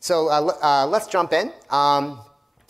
So uh, uh, let's jump in. Um,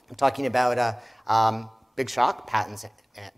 I'm talking about uh, um, Big Shock patents,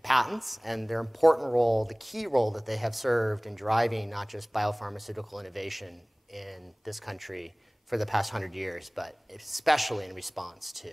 patents and their important role, the key role that they have served in driving not just biopharmaceutical innovation in this country for the past hundred years, but especially in response to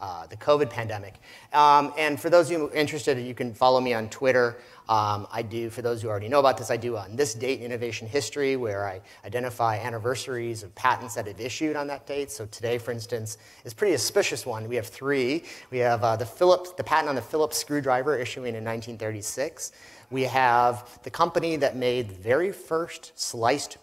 uh, the COVID pandemic. Um, and for those of you interested, you can follow me on Twitter. Um, I do, for those who already know about this, I do on this date in innovation history where I identify anniversaries of patents that have issued on that date. So today, for instance, is a pretty auspicious one. We have three. We have uh, the Phillips, the patent on the Phillips screwdriver issuing in 1936. We have the company that made the very first sliced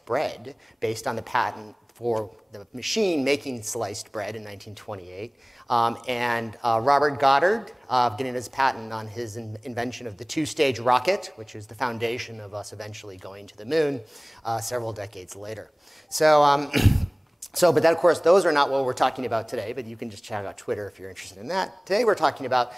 bread based on the patent for the machine making sliced bread in 1928. Um, and uh, Robert Goddard uh, getting his patent on his in invention of the two-stage rocket, which is the foundation of us eventually going to the moon uh, several decades later. So, um, so, but that, of course, those are not what we're talking about today, but you can just check out Twitter if you're interested in that. Today we're talking about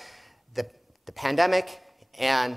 the, the pandemic and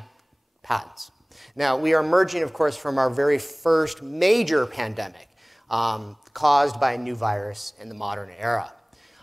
patents. Now, we are emerging, of course, from our very first major pandemic, um, caused by a new virus in the modern era.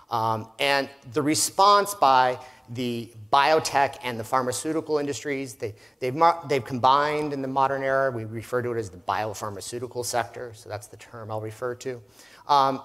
Um, and the response by the biotech and the pharmaceutical industries, they, they've, they've combined in the modern era. We refer to it as the biopharmaceutical sector, so that's the term I'll refer to. Um,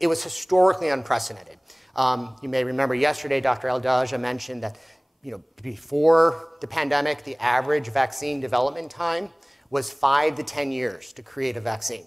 it was historically unprecedented. Um, you may remember yesterday, Dr. Adalja mentioned that you know, before the pandemic, the average vaccine development time was five to 10 years to create a vaccine.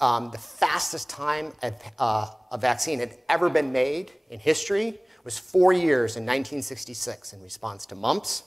Um, the fastest time a, uh, a vaccine had ever been made in history was four years in 1966 in response to mumps.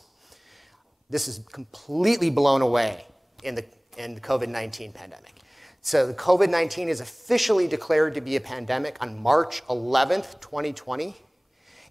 This is completely blown away in the, in the COVID 19 pandemic. So, the COVID 19 is officially declared to be a pandemic on March 11th, 2020.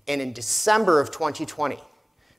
And in December of 2020,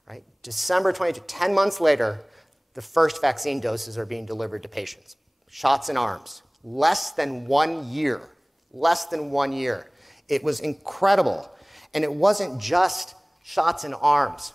right, December 20, 10 months later, the first vaccine doses are being delivered to patients. Shots in arms, less than one year. Less than one year. It was incredible. And it wasn't just shots in arms.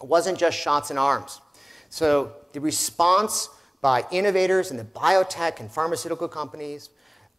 It wasn't just shots in arms. So the response by innovators in the biotech and pharmaceutical companies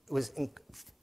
was,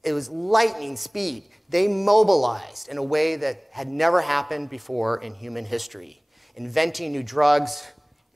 it was lightning speed. They mobilized in a way that had never happened before in human history, inventing new drugs,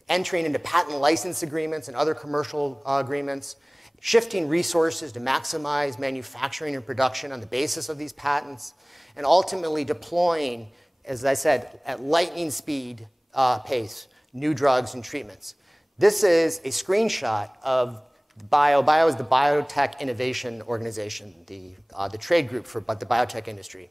entering into patent license agreements and other commercial uh, agreements, shifting resources to maximize manufacturing and production on the basis of these patents, and ultimately deploying, as I said, at lightning speed uh, pace, new drugs and treatments. This is a screenshot of Bio. Bio is the Biotech Innovation Organization, the, uh, the trade group for but the biotech industry.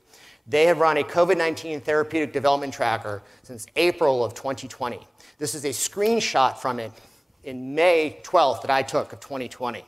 They have run a COVID 19 therapeutic development tracker since April of 2020. This is a screenshot from it in May 12th that I took of 2020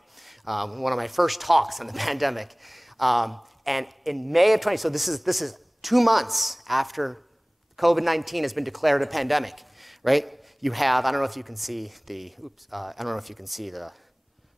um, one of my first talks on the pandemic. Um, and in May of 20, so this is, this is two months after COVID 19 has been declared a pandemic, right? You have, I don't know if you can see the, oops, uh, I don't know if you can see the,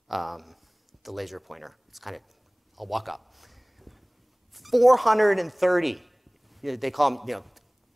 um, the laser pointer. It's kind of, I'll walk up. 430, you know, they call them, you know,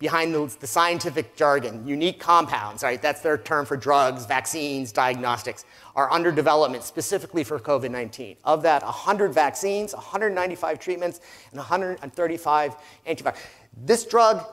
behind the, the, scientific jargon, unique compounds, right? That's their term for drugs, vaccines, diagnostics, are under development specifically for COVID 19. Of that, 100 vaccines, 195 treatments, and 135 antibiotics. This drug,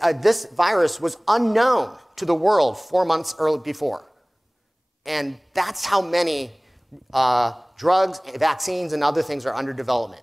uh, this virus was unknown to the world four months early before. And that's how many uh, drugs, vaccines, and other things are under development.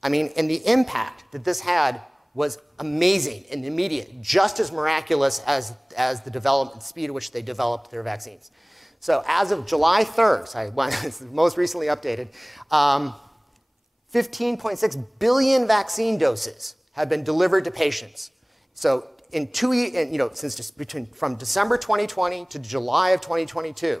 I mean, and the impact that this had was amazing and immediate, just as miraculous as, as the development speed at which they developed their vaccines. So as of July 3rd, so it's most recently updated, 15.6 um, billion vaccine doses have been delivered to patients. So in two years, you know, since just between from December 2020 to July of 2022,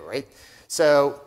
right? So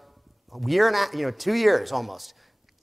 a year and a, you know, two years almost.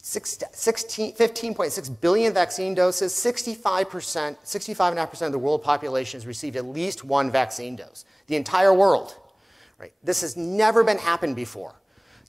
15.6 billion vaccine doses, 65%, 65.5% of the world population has received at least one vaccine dose. The entire world. Right? This has never been happened before.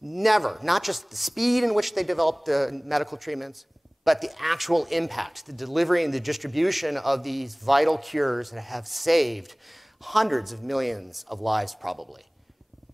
Never. Not just the speed in which they developed the medical treatments, but the actual impact, the delivery and the distribution of these vital cures that have saved hundreds of millions of lives, probably.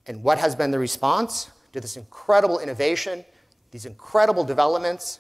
And what has been the response to this incredible innovation? These incredible developments,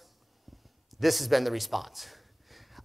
this has been the response.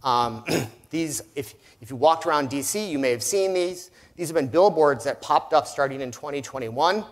Um, these, if, if you walked around DC, you may have seen these. These have been billboards that popped up starting in 2021,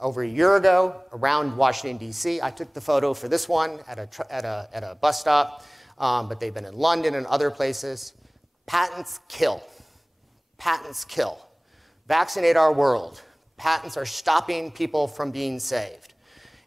over a year ago, around Washington, D.C. I took the photo for this one at a, at a, at a bus stop, um, but they've been in London and other places. Patents kill. Patents kill. Vaccinate our world. Patents are stopping people from being saved.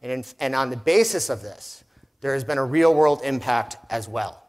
And, in, and on the basis of this, there has been a real world impact as well.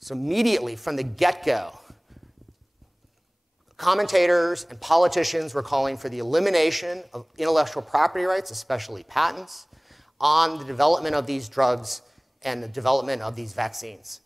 So, immediately from the get go, commentators and politicians were calling for the elimination of intellectual property rights, especially patents, on the development of these drugs and the development of these vaccines.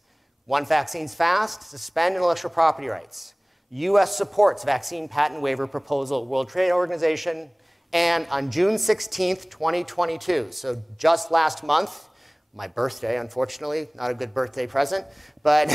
One vaccine's fast, suspend intellectual property rights. US supports vaccine patent waiver proposal, World Trade Organization, and on June 16th, 2022, so just last month, my birthday, unfortunately, not a good birthday present, but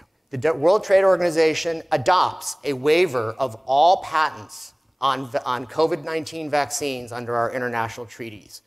the World Trade Organization adopts a waiver of all patents on, on COVID 19 vaccines under our international treaties.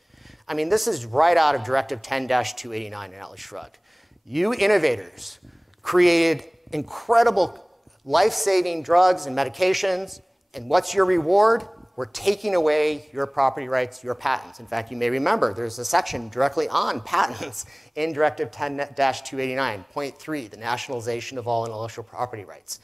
I mean, this is right out of Directive 10 289 in Atlas Shrugged. You innovators created incredible life saving drugs and medications, and what's your reward? We're taking away your property rights, your patents. In fact, you may remember there's a section directly on patents in Directive 10-289.3, the nationalization of all intellectual property rights.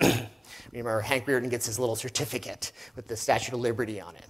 remember, Hank Rearden gets his little certificate with the Statue of Liberty on it.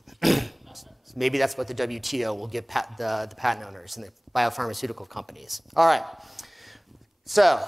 so maybe that's what the WTO will give pat the, the patent owners and the biopharmaceutical companies. All right. So,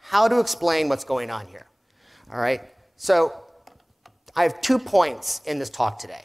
how to explain what's going on here? All right. So, I have two points in this talk today.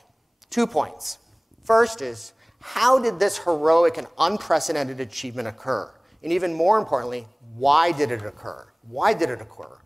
Two points. First is how did this heroic and unprecedented achievement occur? And even more importantly, why did it occur? Why did it occur?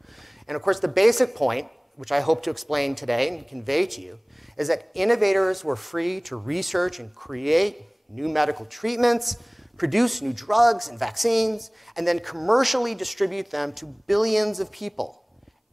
And of course, the basic point, which I hope to explain today and convey to you, is that innovators were free to research and create new medical treatments, produce new drugs and vaccines, and then commercially distribute them to billions of people.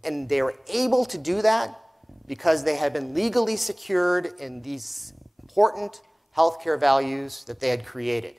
And they were able to do that because they had been legally secured in these important healthcare values that they had created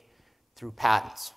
through patents.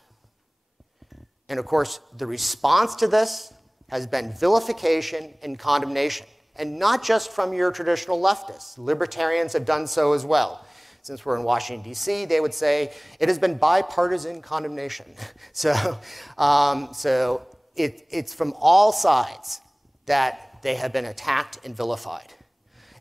And of course, the response to this has been vilification and condemnation. And not just from your traditional leftists. Libertarians have done so as well. Since we're in Washington, D.C., they would say it has been bipartisan condemnation. so um, so it, it's from all sides that they have been attacked and vilified.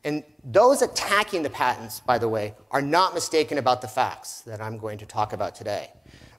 And those attacking the patents, by the way, are not mistaken about the facts that I'm going to talk about today.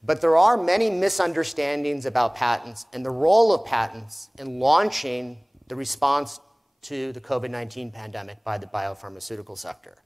But there are many misunderstandings about patents and the role of patents in launching the response to the COVID 19 pandemic by the biopharmaceutical sector.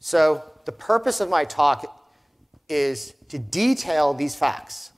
So, the purpose of my talk is to detail these facts?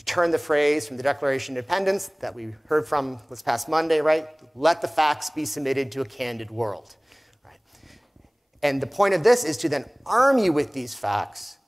To turn the phrase from the Declaration of Independence that we heard from this past Monday, right? let the facts be submitted to a candid world. Right? And the point of this is to then arm you with these facts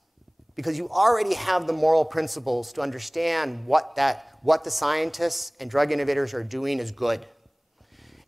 because you already have the moral principles to understand what, that, what the scientists and drug innovators are doing is good.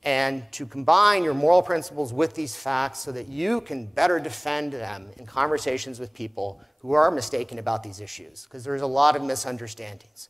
And to combine your moral principles with these facts so that you can better defend them in conversations with people who are mistaken about these issues, because there's a lot of misunderstandings.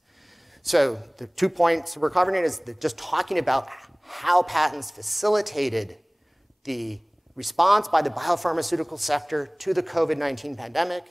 So the two points we're covering is just talking about how patents facilitated the response by the biopharmaceutical sector to the COVID 19 pandemic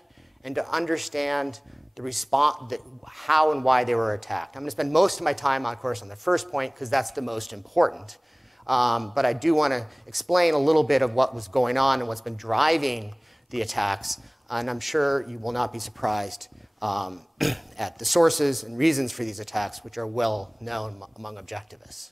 and to understand the response, the, how and why they were attacked. I'm going to spend most of my time, of course, on the first point because that's the most important. Um, but I do want to explain a little bit of what was going on and what's been driving the attacks. And I'm sure you will not be surprised um, at the sources and reasons for these attacks, which are well known among objectivists.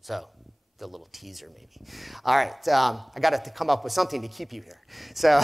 So, the little teaser, maybe. All right, um, I got to come up with something to keep you here. So,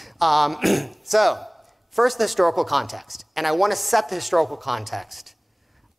um, so, first, the historical context. And I want to set the historical context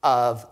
of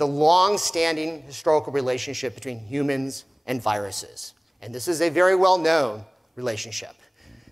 the long standing historical relationship between humans and viruses. And this is a very well known relationship.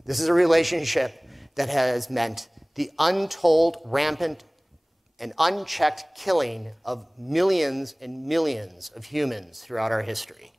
This is a relationship that has meant the untold, rampant and unchecked killing of millions and millions of humans throughout our history.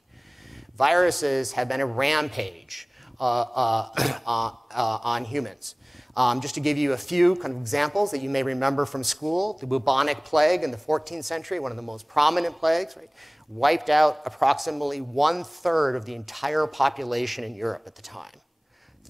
Viruses have been a rampage uh, uh, uh, uh on humans. Um, just to give you a few kind of examples that you may remember from school, the bubonic plague in the 14th century, one of the most prominent plagues, right, wiped out approximately one third of the entire population in Europe at the time.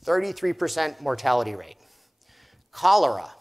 33% mortality rate. Cholera,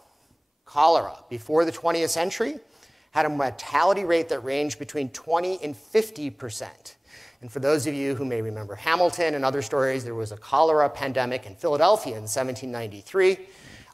cholera, before the 20th century, had a mortality rate that ranged between 20 and 50 percent. And for those of you who may remember Hamilton and other stories, there was a cholera pandemic in Philadelphia in 1793,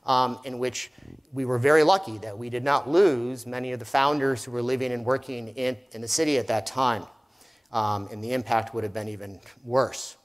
um, in which we were very lucky that we did not lose many of the founders who were living and working in, in the city at that time. Um, and the impact would have been even worse.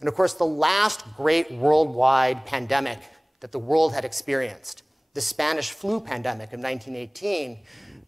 And of course, the last great worldwide pandemic that the world had experienced, the Spanish flu pandemic of 1918,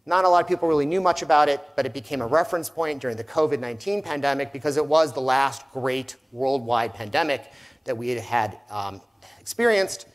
not a lot of people really knew much about it, but it became a reference point during the COVID 19 pandemic because it was the last great worldwide pandemic that we had, um, experienced.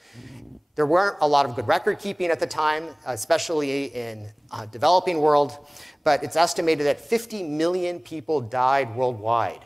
There weren't a lot of good record keeping at the time, especially in uh, developing world, but it's estimated that 50 million people died worldwide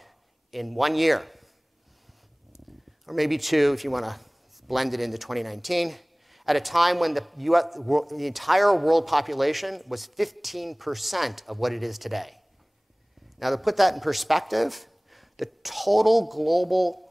in one year, or maybe two if you want to blend it into 2019 at a time when the, US, the entire world population was 15% of what it is today. Now, to put that in perspective, the total global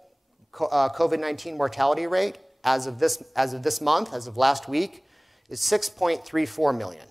uh, COVID 19 mortality rate as of, this, as of this month, as of last week, is 6.34 million.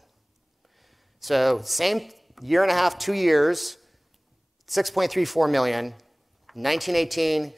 So, same year and a half, two years, 6.34 million. 1918,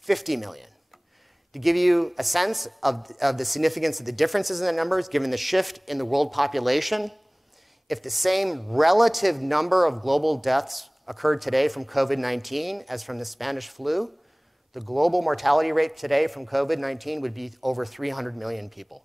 50 million to give you a sense of, of the significance of the differences in the numbers given the shift in the world population, if the same relative number of global deaths occurred today from COVID 19 as from the Spanish flu, the global mortality rate today from COVID 19 would be over 300 million people.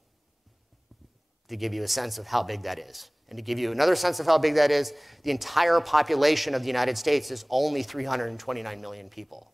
To give you a sense of how big that is. And to give you another sense of how big that is, the entire population of the United States is only 329 million people.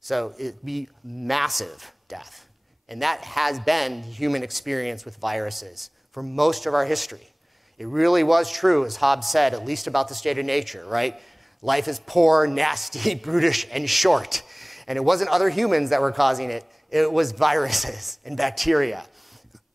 So it'd be massive death. And that has been the human experience with viruses for most of our history. It really was true, as Hobbes said, at least about the state of nature, right? Life is poor, nasty, brutish, and short. And it wasn't other humans that were causing it, it was viruses and bacteria.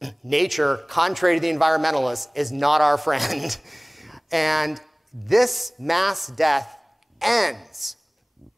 Nature, contrary to the environmentalists, is not our friend. And this mass death ends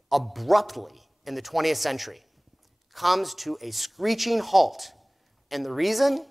abruptly in the 20th century comes to a screeching halt. And the reason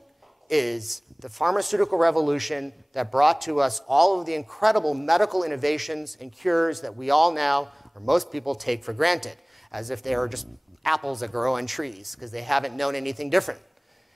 is the pharmaceutical revolution that brought to us all of the incredible medical innovations and cures that we all now, or most people, take for granted, as if they are just apples that grow on trees, because they haven't known anything different.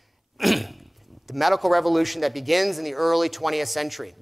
the medical revolution that begins in the early 20th century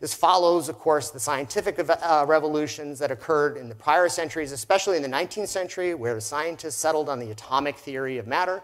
this follows, of course, the scientific uh, revolutions that occurred in the prior centuries, especially in the 19th century, where the scientists settled on the atomic theory of matter.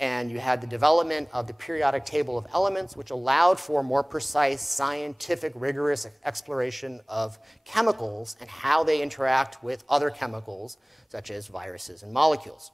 And you had the development of the periodic table of elements, which allowed for more precise, scientific, rigorous exploration of chemicals and how they interact with other chemicals, such as viruses and molecules.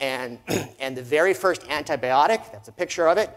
And, and the very first antibiotic, that's a picture of it,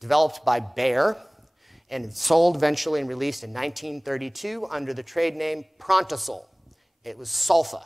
developed by Bayer, and sold eventually and released in 1932 under the trade name Prontosil. It was sulfa.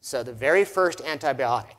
So the very first antibiotic.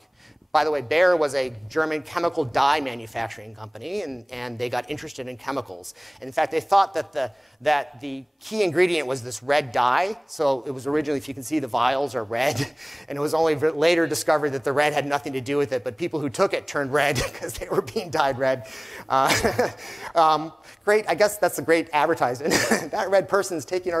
By the way, Bayer was a German chemical dye manufacturing company, and, and they got interested in chemicals. And in fact, they thought that the, that the key ingredient was this red dye. So it was originally, if you can see, the vials are red. And it was only later discovered that the red had nothing to do with it, but people who took it turned red because they were being dyed red. Uh, um, great, I guess that's a great advertisement. that red person is taking our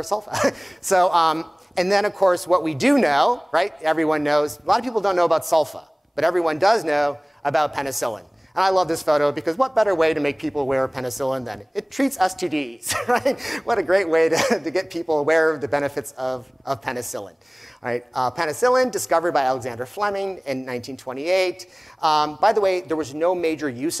sulfa. so, um, and then, of course, what we do know, right? Everyone knows, a lot of people don't know about sulfa. But everyone does know about penicillin. And I love this photo because what better way to make people aware of penicillin than it treats STDs, right? What a great way to, to get people aware of the benefits of, of penicillin. All right, uh, penicillin, discovered by Alexander Fleming in 1928. Um, by the way, there was no major use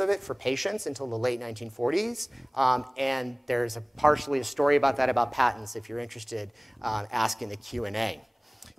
of it for patients until the late 1940s. Um, and there's a, partially a story about that about patents if you're interested uh, asking the Q&A.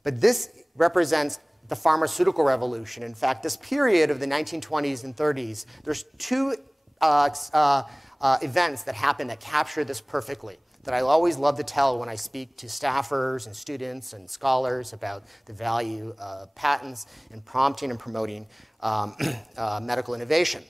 But this represents the pharmaceutical revolution. In fact, this period of the 1920s and 30s, there's two uh, uh, uh, events that happen that capture this perfectly that I always love to tell when I speak to staffers and students and scholars about the value of patents in prompting and promoting um, uh, medical innovation.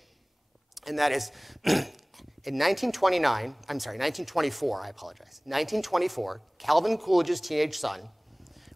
And that is in 1929, I'm sorry, 1924, I apologize. 1924, Calvin Coolidge's teenage son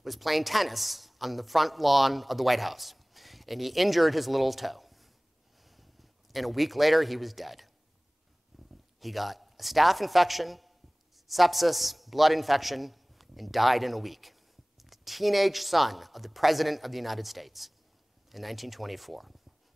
was playing tennis on the front lawn of the White House, and he injured his little toe. And a week later, he was dead. He got a staph infection, sepsis, blood infection, and died in a week. The teenage son of the President of the United States in 1924,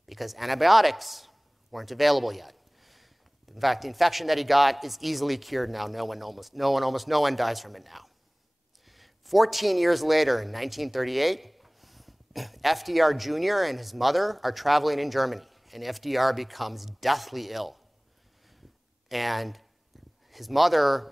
because antibiotics weren't available yet. In fact, the infection that he got is easily cured now. No one almost, no one, almost no one dies from it now. 14 years later, in 1938, FDR Jr. and his mother are traveling in Germany, and FDR becomes deathly ill. And his mother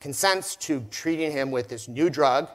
consents to treating him with this new drug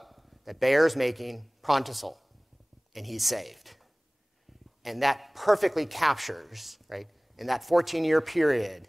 that Bayer's making, Prontosil, and he's saved. And that perfectly captures, right, in that 14 year period,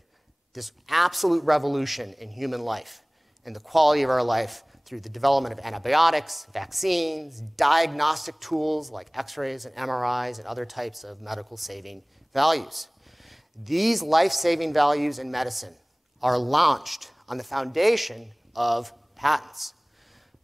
this absolute revolution in human life and the quality of our life through the development of antibiotics, vaccines, diagnostic tools like x rays and MRIs, and other types of medical saving values. These life saving values in medicine are launched on the foundation of patents.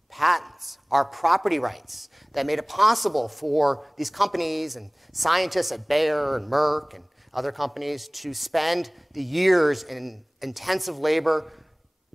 Patents are property rights that made it possible for these companies and scientists at Bayer and Merck and other companies to spend the years in intensive labor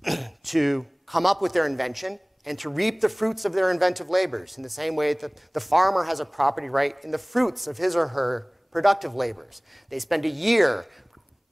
to come up with their invention and to reap the fruits of their inventive labors in the same way that the farmer has a property right in the fruits of his or her productive labors. They spend a year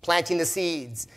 planting the seeds,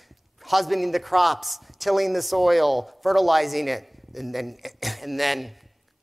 husbanding the crops, tilling the soil, fertilizing it, and then, and then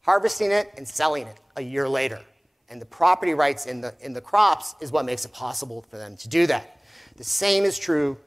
harvesting it and selling it a year later. And the property rights in the, in the crops is what makes it possible for them to do that. The same is true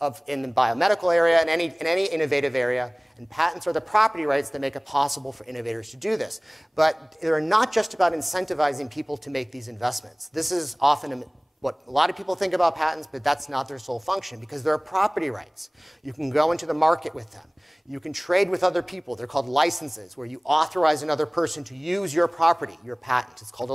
of in the biomedical area and any, in any innovative area. And patents are the property rights that make it possible for innovators to do this. But they're not just about incentivizing people to make these investments. This is often what a lot of people think about patents, but that's not their sole function because they're property rights. You can go into the market with them. You can trade with other people. They're called licenses, where you authorize another person to use your property, your patent. It's called a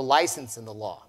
license in the law.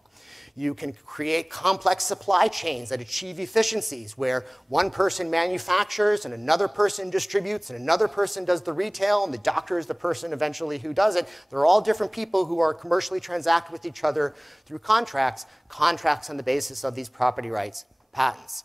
You can create complex supply chains that achieve efficiencies where one person manufactures and another person distributes and another person does the retail and the doctor is the person eventually who does it. They're all different people who are commercially transact with each other through contracts, contracts on the basis of these property rights, patents.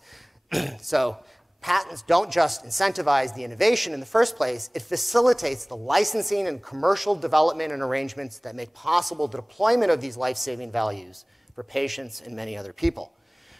so patents don't just incentivize the innovation in the first place, it facilitates the licensing and commercial development and arrangements that make possible the deployment of these life-saving values for patients and many other people.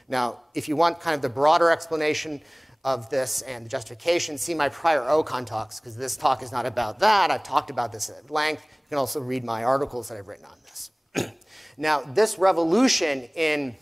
Now, if you want kind of the broader explanation of this and the justification, see my prior OCON talks, because this talk is not about that. I've talked about this at length. You can also read my articles that I've written on this. now, this revolution in,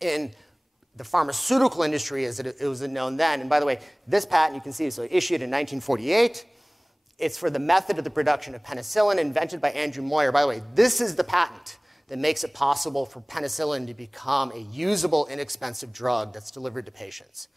in the pharmaceutical industry, as it, it was known then, and by the way, this patent you can see, so issued in 1948. It's for the method of the production of penicillin invented by Andrew Moyer. By the way, this is the patent that makes it possible for penicillin to become a usable, inexpensive drug that's delivered to patients.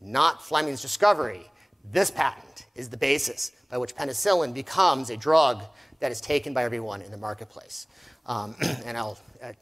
Not Fleming's discovery. This patent is the basis by which penicillin becomes a drug that is taken by everyone in the marketplace. Um, and I'll,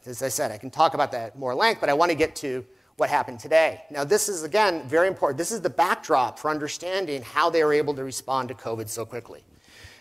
as I said, I can talk about that more length, but I want to get to what happened today. Now, this is, again, very important. This is the backdrop for understanding how they were able to respond to COVID so quickly.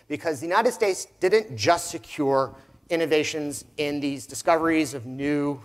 Because the United States didn't just secure innovations in these discoveries of new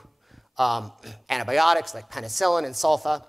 um, antibiotics like penicillin and sulfa.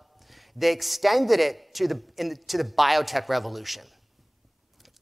They extended it to the, the, to the biotech revolution.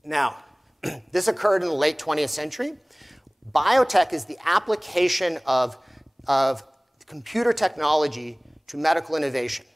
Now, this occurred in the late 20th century. Biotech is the application of, of computer technology to medical innovation.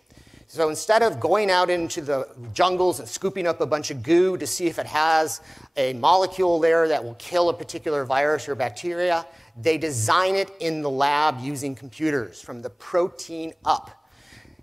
So instead of going out into the jungles and scooping up a bunch of goo to see if it has a molecule there that will kill a particular virus or bacteria, they design it in the lab using computers from the protein up.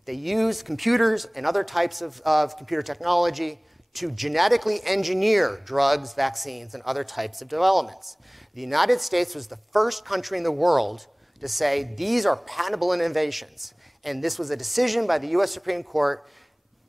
They use computers and other types of, of computer technology to genetically engineer drugs, vaccines, and other types of developments. The United States was the first country in the world to say these are patentable innovations and this was a decision by the US Supreme Court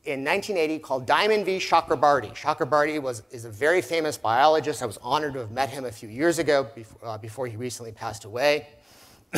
in 1980 called Diamond v. Chakrabarty. Chakrabarty was, is a very famous biologist. I was honored to have met him a few years ago before, uh, before he recently passed away.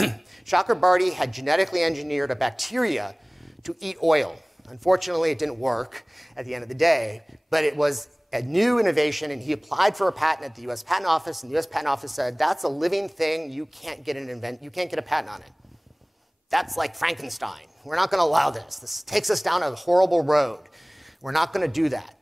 Chakrabarty had genetically engineered a bacteria to eat oil. Unfortunately, it didn't work at the end of the day, but it was a new innovation, and he applied for a patent at the US Patent Office, and the US Patent Office said, that's a living thing, you can't get an invent, you can't get a patent on it. That's like Frankenstein. We're not going to allow this. This takes us down a horrible road. We're not going to do that.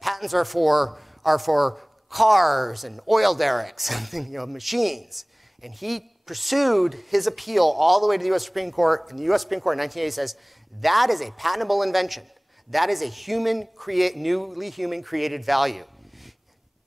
Patents are for, are for cars and oil derricks and you know, machines. And he pursued his appeal all the way to the US Supreme Court, and the US Supreme Court in 1980 says that is a patentable invention. That is a human create, newly human created value.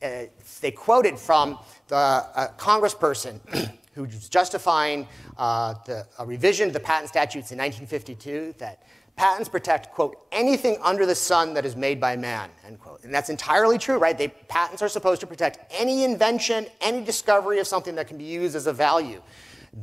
Uh, they quoted from the uh, congressperson who was justifying uh, the, a revision of the patent statutes in 1952 that patents protect, quote, anything under the sun that is made by man, end quote. And that's entirely true, right? They, patents are supposed to protect any invention, any discovery of something that can be used as a value.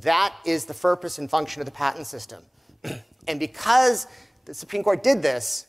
That is the purpose and function of the patent system. and because the Supreme Court did this,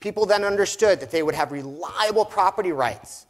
people then understood that they would have reliable property rights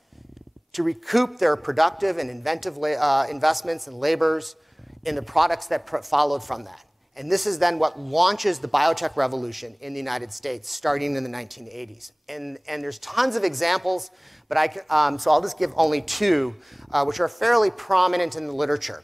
to recoup their productive and inventive uh, investments and labors in the products that followed from that. And this is then what launches the biotech revolution in the United States, starting in the 1980s. And, and there's tons of examples, but I, um, so I'll just give only two, uh, which are fairly prominent in the literature.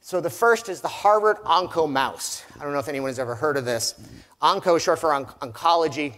So the first is the Harvard Onco mouse. I don't know if anyone has ever heard of this. Onco short for on oncology.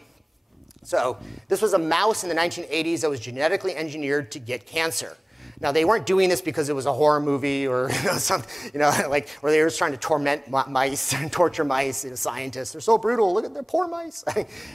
So this was a mouse in the 1980s that was genetically engineered to get cancer. Now they weren't doing this because it was a horror movie or you know, some, you know, like, or they were trying to torment mice and torture mice. You know, scientists, they're so brutal. Look at their poor mice.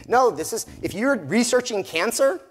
no, this is if you're researching cancer,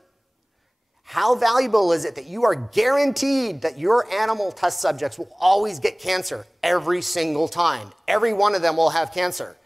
how valuable is it that you are guaranteed that your animal test subjects will always get cancer every single time? Every one of them will have cancer.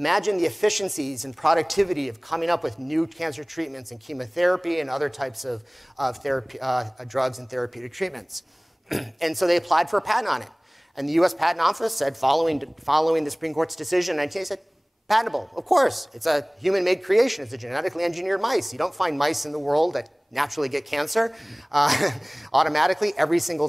Imagine the efficiencies and productivity of coming up with new cancer treatments and chemotherapy and other types of, of therapy, uh, drugs and therapeutic treatments. and so they applied for a patent on it. And the US Patent Office said, following, following the Supreme Court's decision in 1980, said, patentable. Of course, it's a human made creation, it's a genetically engineered mice. You don't find mice in the world that naturally get cancer uh, automatically every single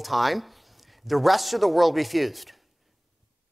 time. The rest of the world refused.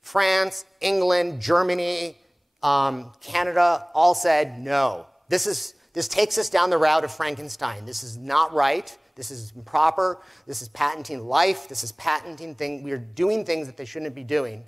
France, England, Germany, um, Canada all said no. This, is, this takes us down the route of Frankenstein. This is not right. This is improper. This is patenting life. This is patenting things. We are doing things that they shouldn't be doing.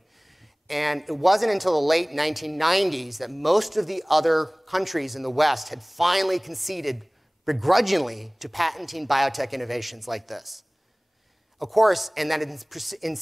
And it wasn't until the late 1990s that most of the other countries in the West had finally conceded begrudgingly to patenting biotech innovations like this. Of course, and that in, in,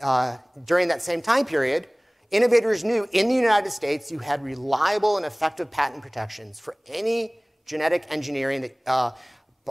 uh, during that same time period, Innovators knew in the United States you had reliable and effective patent protections for any genetic engineering that, uh,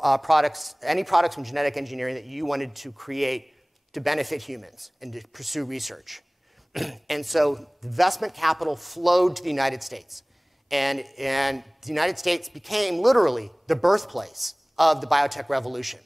uh, products, any products from genetic engineering that you wanted to create to benefit humans and to pursue research. and so investment capital flowed to the United States. And, and the United States became literally the birthplace of the biotech revolution.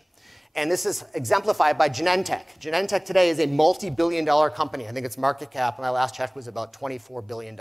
And this is exemplified by Genentech. Genentech today is a multi billion dollar company. I think its market cap, when I last checked, was about $24 billion.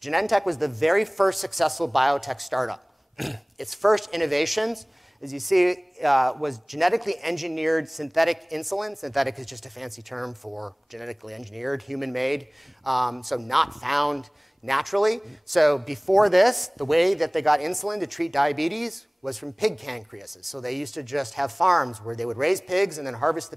Genentech was the very first successful biotech startup. its first innovations, as you see, uh, was genetically engineered synthetic insulin. Synthetic is just a fancy term for genetically engineered, human made, um, so not found naturally. So before this, the way that they got insulin to treat diabetes was from pig pancreases. So they used to just have farms where they would raise pigs and then harvest the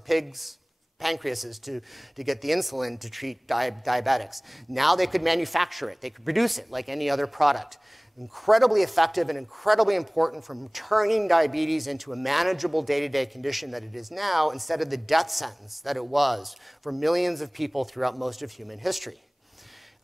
pigs' pancreases to, to get the insulin to treat di diabetics. Now they could manufacture it, they could produce it like any other product. Incredibly effective and incredibly important from turning diabetes into a manageable day to day condition that it is now instead of the death sentence that it was for millions of people throughout most of human history.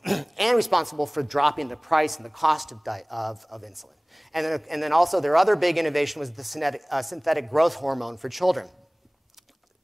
and responsible for dropping the price and the cost of, of, of insulin. And then, and then, also their other big innovation was the synthetic, uh, synthetic growth hormone for children.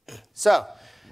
So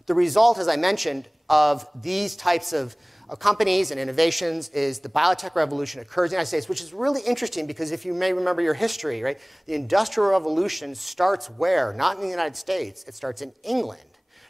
the result, as I mentioned, of these types of, of companies and innovations is the biotech revolution occurs in the United States, which is really interesting because if you may remember your history, right, the Industrial Revolution starts where? Not in the United States, it starts in England.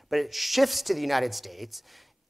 But it shifts to the United States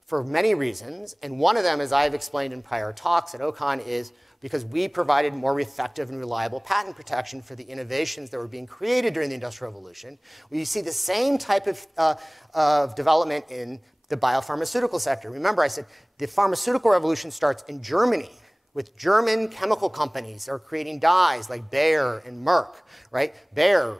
for many reasons. And one of them, as I've explained in prior talks at OCON, is because we provided more effective and reliable patent protection for the innovations that were being created during the Industrial Revolution. We see the same type of, uh, of development in the biopharmaceutical sector. Remember, I said the pharmaceutical revolution starts in Germany with German chemical companies that are creating dyes like Bayer and Merck, right? Bayer,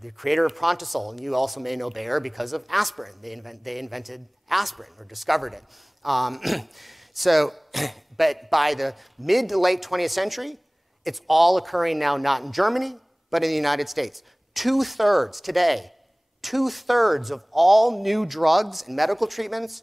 the creator of Prontosil, and you also may know Bayer because of aspirin. They, invent, they invented aspirin or discovered it. Um, so, but by the mid to late 20th century, it's all occurring now not in Germany, but in the United States. Two thirds today, two thirds of all new drugs and medical treatments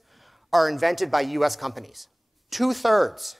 are invented by US companies. Two thirds.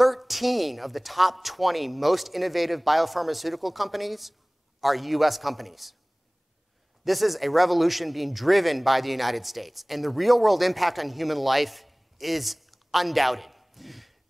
13 of the top 20 most innovative biopharmaceutical companies are US companies. This is a revolution being driven by the United States, and the real world impact on human life is undoubted.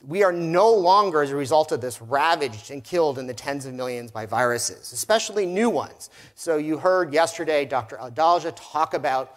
We are no longer, as a result of this, ravaged and killed in the tens of millions by viruses, especially new ones. So, you heard yesterday Dr. Adalja talk about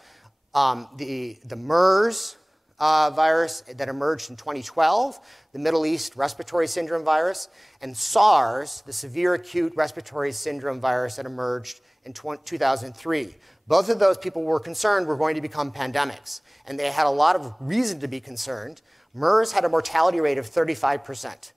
um, the, the MERS uh, virus that emerged in 2012, the Middle East respiratory syndrome virus, and SARS, the severe acute respiratory syndrome virus that emerged in 2003. Both of those people were concerned were going to become pandemics, and they had a lot of reason to be concerned. MERS had a mortality rate of 35%.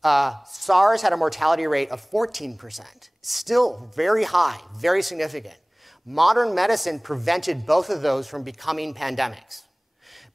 uh, SARS had a mortality rate of 14%, still very high, very significant. Modern medicine prevented both of those from becoming pandemics.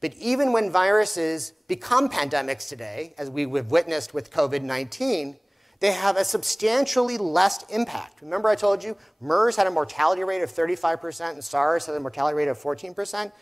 But even when viruses become pandemics today, as we have witnessed with COVID 19, they have a substantially less impact. Remember, I told you MERS had a mortality rate of 35% and SARS had a mortality rate of 14%?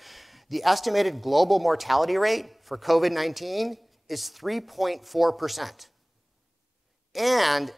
The estimated global mortality rate for COVID 19 is 3.4%. And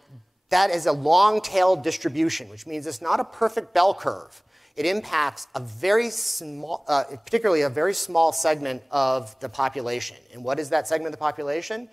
that is a long tailed distribution, which means it's not a perfect bell curve. It impacts a very small, uh, particularly a very small segment of the population. And what is that segment of the population?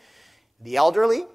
The elderly,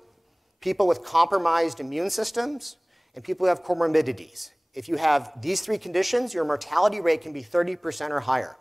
people with compromised immune systems, and people who have comorbidities. If you have these three conditions, your mortality rate can be 30% or higher.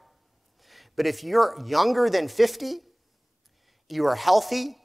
But if you're younger than 50, you are healthy,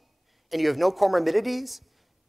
and you have no comorbidities,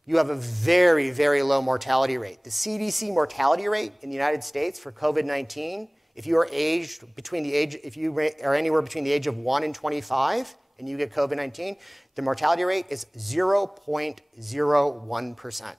you have a very, very low mortality rate. The CDC mortality rate in the United States for COVID 19, if you are aged between the age, if you are anywhere between the age of 1 and 25 and you get COVID 19, the mortality rate is 0.01%.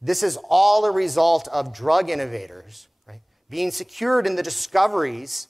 This is all a result of drug innovators right, being secured in the discoveries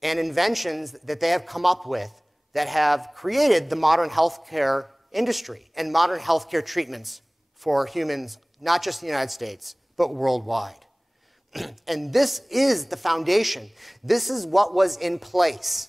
and inventions that they have come up with that have created the modern healthcare industry and modern healthcare treatments for humans, not just in the United States, but worldwide. and this is the foundation. This is what was in place.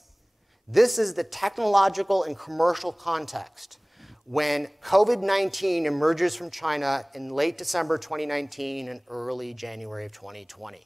This is the technological and commercial context when COVID 19 emerges from China in late December 2019 and early January of 2020.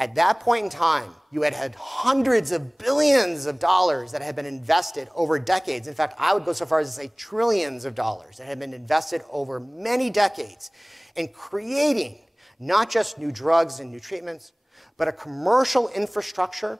At that point in time, you had had hundreds of billions of dollars that had been invested over decades. In fact, I would go so far as to say trillions of dollars that had been invested over many decades in creating not just new drugs and new treatments, but a commercial infrastructure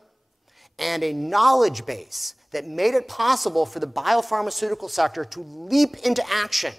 and a knowledge base that made it possible for the biopharmaceutical sector to leap into action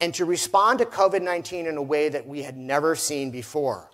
and to respond to COVID 19 in a way that we had never seen before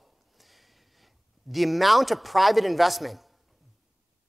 the amount of private investment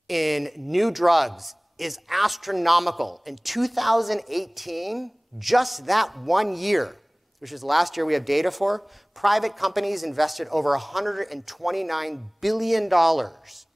in new drugs is astronomical. In 2018, just that one year, which is last year we have data for, private companies invested over $129 billion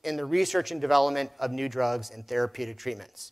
in the research and development of new drugs and therapeutic treatments.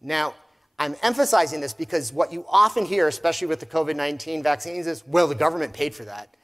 Now, I'm emphasizing this because what you often hear, especially with the COVID 19 vaccines, is well, the government paid for that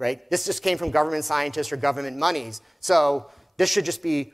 right? This just came from government scientists or government monies. So this should just be,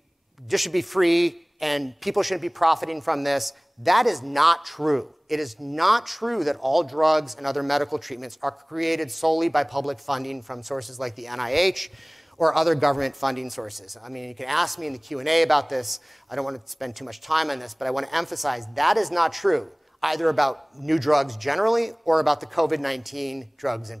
this should be free and people shouldn't be profiting from this. That is not true. It is not true that all drugs and other medical treatments are created solely by public funding from sources like the NIH or other government funding sources. I mean, you can ask me in the Q&A about this. I don't want to spend too much time on this, but I want to emphasize that is not true, either about new drugs generally or about the COVID-19 drugs in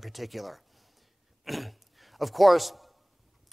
particular. of course,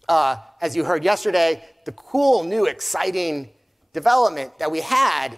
uh, as you heard yesterday, the cool, new, exciting development that we had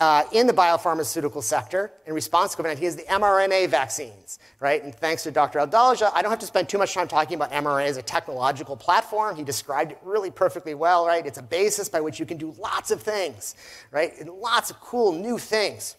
uh, in the biopharmaceutical sector in response to COVID-19 is the mRNA vaccines, right? And thanks to Dr. Adalja, I don't have to spend too much time talking about mRNA as a technological platform. He described it really perfectly well, right? It's a basis by which you can do lots of things, right? And lots of cool new things.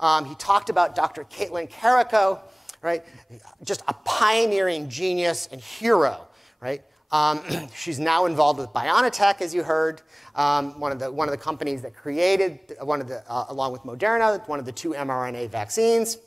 Um, he talked about Dr. Katalin Karikó, right? Just a pioneering genius and hero, right? Um, she's now involved with BioNTech, as you heard, um, one, of the, one of the companies that created, one of the, uh, along with Moderna, one of the two mRNA vaccines,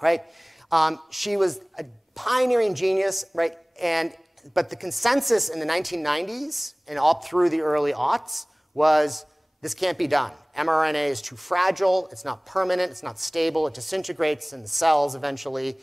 right? Um, she was a pioneering genius, right? And, but the consensus in the 1990s and up through the early aughts was this can't be done. mRNA is too fragile, it's not permanent, it's not stable, it disintegrates in the cells eventually.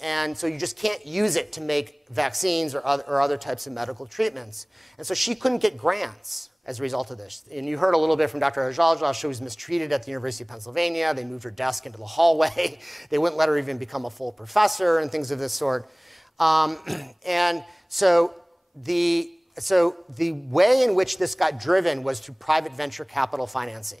And so you just can't use it to make vaccines or other, or other types of medical treatments. And so she couldn't get grants as a result of this. And you heard a little bit from Dr. Adalja. She was mistreated at the University of Pennsylvania. They moved her desk into the hallway. they wouldn't let her even become a full professor and things of this sort. Um, and so the, so the way in which this got driven was through private venture capital financing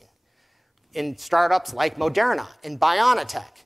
in startups like Moderna and BioNTech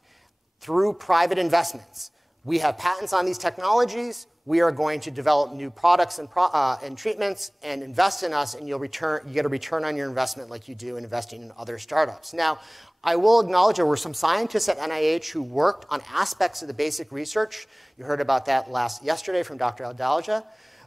through private investments. We have patents on these technologies. We are going to develop new products uh, and treatments and invest in us, and you'll return, you get a return on your investment like you do in investing in other startups. Now, I will acknowledge there were some scientists at NIH who worked on aspects of the basic research. You heard about that last yesterday from Dr. Adalja.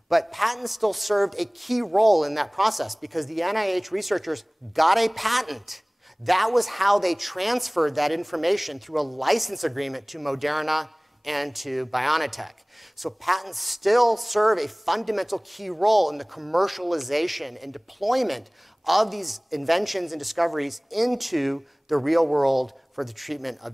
But patents still served a key role in that process because the NIH researchers got a patent. That was how they transferred that information through a license agreement to Moderna and to BioNTech. So patents still serve a fundamental key role in the commercialization and deployment of these inventions and discoveries into the real world for the treatment of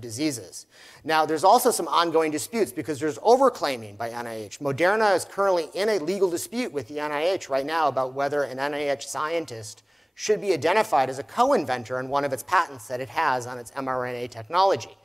diseases. Now, there's also some ongoing disputes because there's overclaiming by NIH. Moderna is currently in a legal dispute with the NIH right now about whether an NIH scientist should be identified as a co-inventor in one of its patents that it has on its mRNA technology.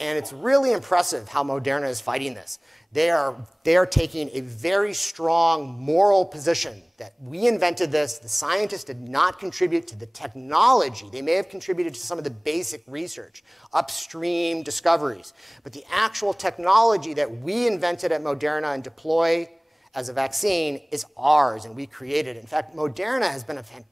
And it's really impressive how Moderna is fighting this. They are, they are taking a very strong moral position that we invented this, the scientists did not contribute to the technology. They may have contributed to some of the basic research, upstream discoveries, but the actual technology that we invented at Moderna and deploy as a vaccine is ours and we created it. In fact, Moderna has been an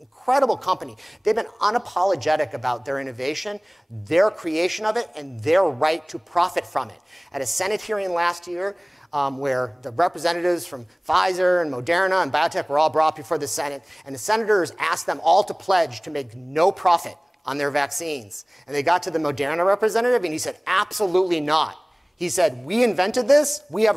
incredible company. They've been unapologetic about their innovation, their creation of it, and their right to profit from it. At a Senate hearing last year, um, where the representatives from Pfizer and Moderna and biotech were all brought before the Senate, and the senators asked them all to pledge to make no profit on their vaccines. And they got to the Moderna representative, and he said, absolutely not. He said, We invented this, we have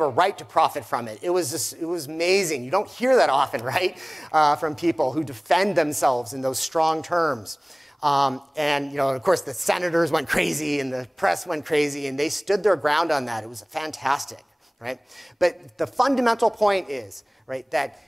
a right to profit from it. It was, just, it was amazing. You don't hear that often, right, uh, from people who defend themselves in those strong terms. Um, and, you know, of course, the senators went crazy and the press went crazy, and they stood their ground on that. It was fantastic, right? But the fundamental point is, right, that,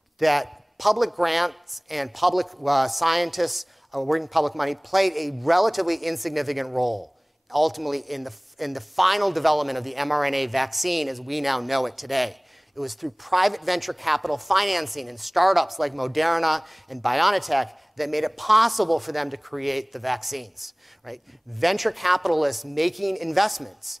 that public grants and public uh, scientists working public money played a relatively insignificant role ultimately in the, in the final development of the mRNA vaccine as we now know it today. It was through private venture capital financing and startups like Moderna and BioNTech that made it possible for them to create the vaccines. Right? Venture capitalists making investments,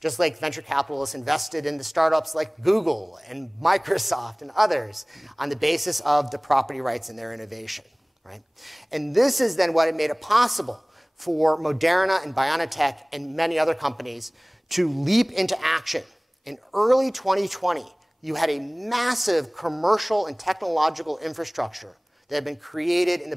just like venture capitalists invested in the startups like Google and Microsoft and others on the basis of the property rights in their innovation. Right? And this is then what it made it possible for Moderna and BioNTech and many other companies to leap into action. In early 2020, you had a massive commercial and technological infrastructure that had been created in the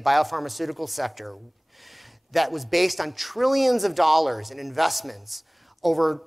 biopharmaceutical sector that was based on trillions of dollars in investments over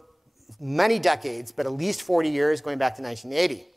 many decades, but at least 40 years going back to 1980.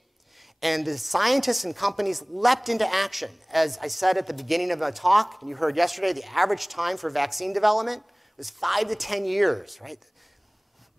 And the scientists and companies leapt into action. As I said at the beginning of my talk, and you heard yesterday, the average time for vaccine development was five to 10 years, right?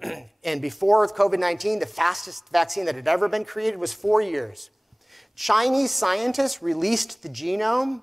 and before COVID 19, the fastest vaccine that had ever been created was four years. Chinese scientists released the genome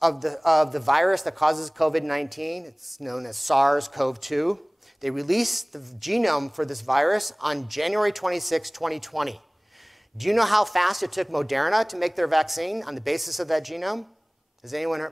of the, of the virus that causes COVID 19. It's known as SARS CoV 2. They released the genome for this virus on January 26, 2020. Do you know how fast it took Moderna to make their vaccine on the basis of that genome? Has anyone?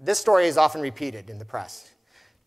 This story is often repeated in the press.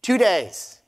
Two days.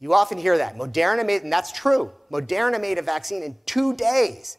You often hear that. Moderna made, and that's true. Moderna made a vaccine in two days.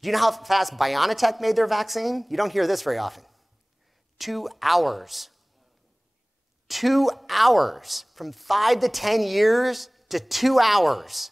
Do you know how fast BioNTech made their vaccine? You don't hear this very often. Two hours. Two hours. From five to 10 years to two hours.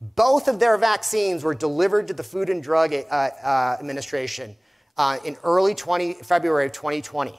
Both of their vaccines were delivered to the Food and Drug uh, uh, Administration uh, in early 20, February of 2020.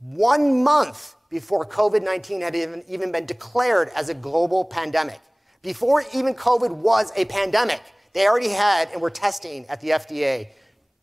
One month before COVID 19 had even, even been declared as a global pandemic. Before even COVID was a pandemic, they already had and were testing at the FDA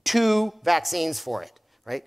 two vaccines for it, right?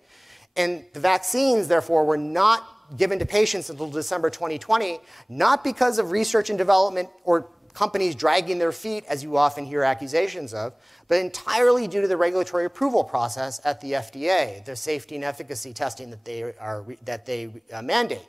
And the vaccines, therefore, were not given to patients until December 2020, not because of research and development or companies dragging their feet, as you often hear accusations of, but entirely due to the regulatory approval process at the FDA, the safety and efficacy testing that they, are, that they uh, mandate.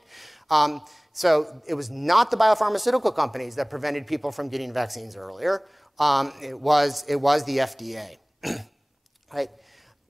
Um, so it was not the biopharmaceutical companies that prevented people from getting vaccines earlier. Um, it, was, it was the FDA. right?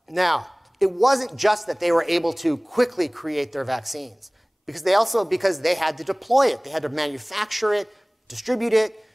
Now, it wasn't just that they were able to quickly create their vaccines, because they also because they had to deploy it, they had to manufacture it, distribute it,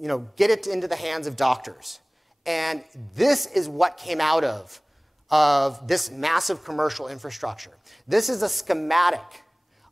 you know, get it into the hands of doctors. And this is what came out of, of this massive commercial infrastructure. This is a schematic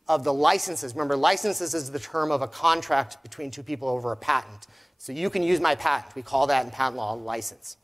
of the licenses. Remember, licenses is the term of a contract between two people over a patent. So you can use my patent. We call that in patent law a license.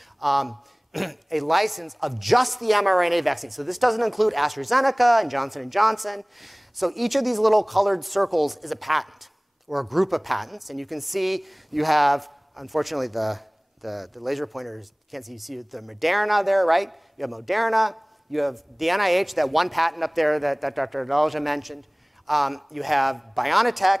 Um, a license of just the mRNA vaccine. So this doesn't include AstraZeneca and Johnson & Johnson. So each of these little colored circles is a patent or a group of patents. And you can see you have, unfortunately, the, the, the laser pointers can't see, you see the Moderna there, right? You have Moderna. You have the NIH, that one patent up there that, that Dr. Adalja mentioned. Um, you have BioNTech,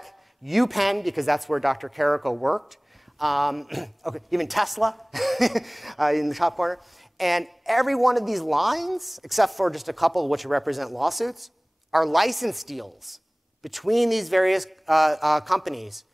UPenn, because that's where Dr. Karikó worked. Um, okay, even Tesla uh, in the top corner. And every one of these lines, except for just a couple which represent lawsuits, are license deals between these various uh, uh, companies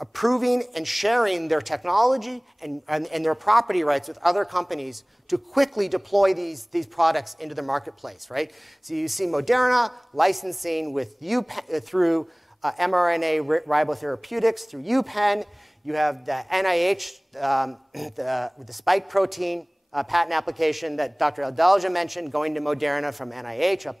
approving and sharing their technology and, and, and, their property rights with other companies to quickly deploy these, these products into the marketplace, right? So you see Moderna licensing with uh, through uh, mRNA ribotherapeutics through UPenn. You have the NIH um, the, the spike protein uh, patent application that Dr. Adalja mentioned going to Moderna from NIH up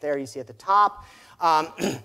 there you see at the top. Um,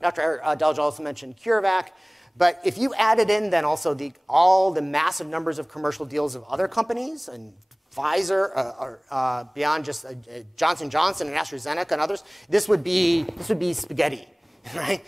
Dr. Adalja also mentioned CureVac. But if you added in then also the, all the massive numbers of commercial deals of other companies and Pfizer, uh, or, uh, beyond just uh, Johnson Johnson and AstraZeneca and others, this would be this would be spaghetti, right?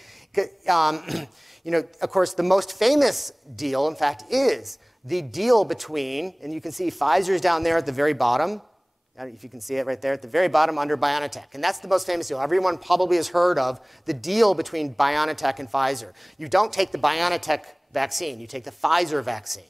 Um, you know, of course, the most famous deal, in fact, is the deal between, and you can see Pfizer's down there at the very bottom, if you can see it right there at the very bottom under BioNTech. And that's the most famous deal. Everyone probably has heard of the deal between BioNTech and Pfizer. You don't take the BioNTech vaccine, you take the Pfizer vaccine,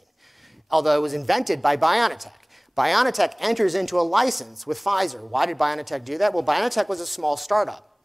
although it was invented by BioNTech. BioNTech enters into a license with Pfizer. Why did BioNTech do that? Well, BioNTech was a small startup.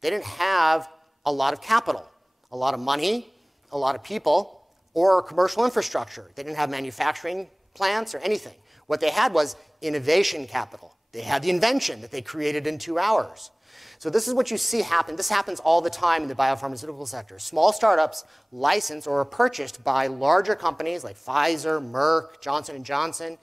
They didn't have a lot of capital, a lot of money, a lot of people, or commercial infrastructure. They didn't have manufacturing plants or anything. What they had was innovation capital. They had the invention that they created in two hours. So this is what you see happen. This happens all the time in the biopharmaceutical sector. Small startups license or are purchased by larger companies like Pfizer, Merck, Johnson & Johnson,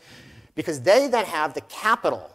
because they then have the capital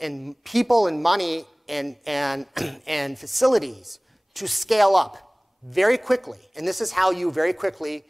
and people and money and, and, and facilities to scale up very quickly. And this is how you very quickly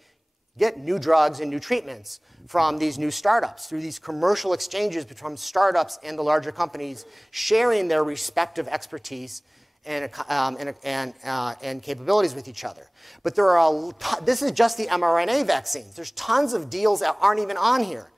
get new drugs and new treatments from these new startups through these commercial exchanges between startups and the larger companies sharing their respective expertise and, um, and, and, uh, and, capabilities with each other. But there are this is just the mRNA vaccines. There's tons of deals that aren't even on here.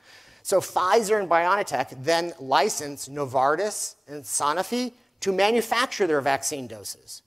So Pfizer and BioNTech then license Novartis and Sanofi to manufacture their vaccine doses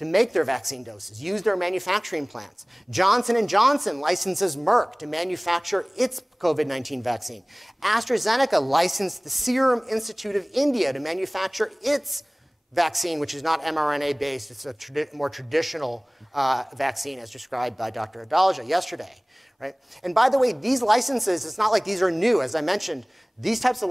to make their vaccine doses, use their manufacturing plants. Johnson & Johnson licenses Merck to manufacture its COVID-19 vaccine. AstraZeneca licensed the Serum Institute of India to manufacture its vaccine, which is not mRNA based. It's a more traditional uh, vaccine as described by Dr. Adalja yesterday. Right? And by the way, these licenses, it's not like these are new. As I mentioned, these types of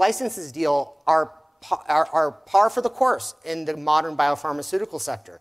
licenses deal are, are, are par for the course in the modern biopharmaceutical sector.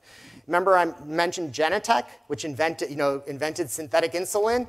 Remember I mentioned Genentech, which invented, you know, invented synthetic insulin?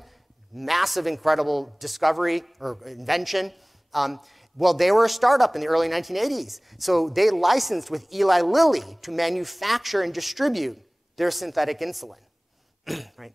Massive, incredible discovery or invention. Um, well, they were a startup in the early 1980s. So they licensed with Eli Lilly to manufacture and distribute their synthetic insulin. right?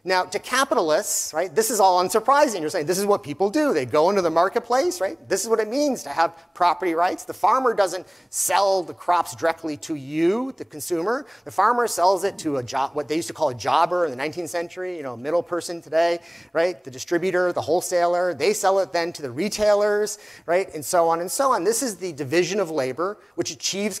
Now, to capitalists, right, this is all unsurprising. You're saying this is what people do. They go into the marketplace, right? This is what it means to have property rights. The farmer doesn't sell the crops directly to you, the consumer. The farmer sells it to a job, what they used to call a jobber in the 19th century, you know, a middle person today, right? The distributor, the wholesaler. They sell it then to the retailers, right? And so on and so on. This is the division of labor, which achieves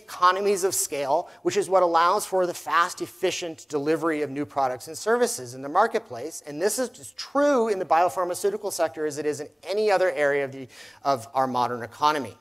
economies of scale, which is what allows for the fast, efficient delivery of new products and services in the market marketplace, and this is true in the biopharmaceutical sector as it is in any other area of, the, of our modern economy.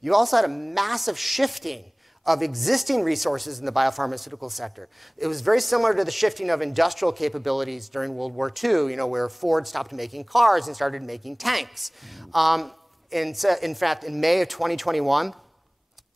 You also had a massive shifting of existing resources in the biopharmaceutical sector. It was very similar to the shifting of industrial capabilities during World War II, you know, where Ford stopped making cars and started making tanks. Um, and so, in fact, in May of 2021,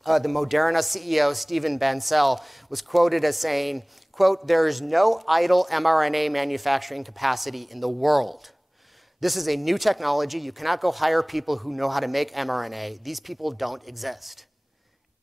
uh, the Moderna CEO, Steven Bancel, was quoted as saying, quote, there is no idle mRNA manufacturing capacity in the world. This is a new technology. You cannot go hire people who know how to make mRNA. These people don't exist.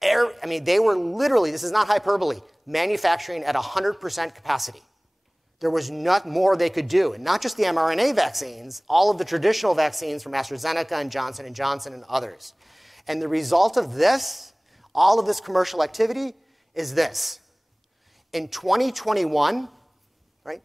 Air, I mean, they were literally, this is not hyperbole, manufacturing at 100% capacity. There was not more they could do. And not just the mRNA vaccines, all of the traditional vaccines from AstraZeneca and Johnson & Johnson and others. And the result of this, all of this commercial activity, is this in 2021, right?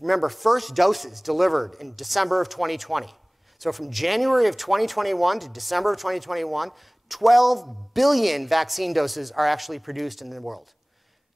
Remember, first doses delivered in December of 2020. So from January of 2021 to December of 2021, 12 billion vaccine doses are actually produced in the world.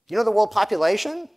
You know the world population?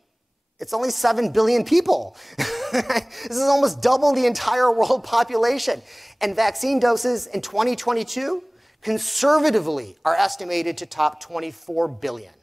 It's only 7 billion people. this is almost double the entire world population. And vaccine doses in 2022, conservatively, are estimated to top 24 billion.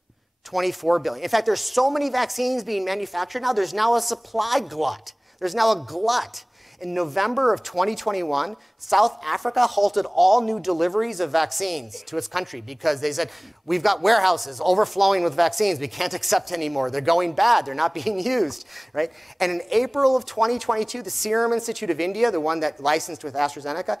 24 billion. In fact, there's so many vaccines being manufactured now, there's now a supply glut. There's now a glut in November of 2021, South Africa halted all new deliveries of vaccines to its country because they said, We've got warehouses overflowing with vaccines. We can't accept anymore. They're going bad. They're not being used. Right? And in April of 2022, the Serum Institute of India, the one that licensed with AstraZeneca,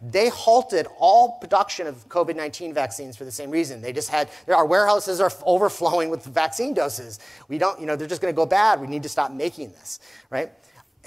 they halted all production of COVID 19 vaccines for the same reason. They just had, our warehouses are overflowing with vaccine doses. We don't, you know, they're just going to go bad. We need to stop making this. Right?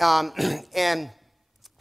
Um, and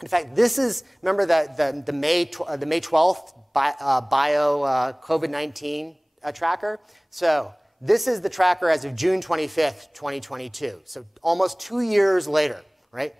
in fact, this is, remember the, the, the May, uh, the May 12th bio, uh, bio uh, COVID 19 uh, tracker? So, this is the tracker as of June 25th, 2022. So, almost two years later, right?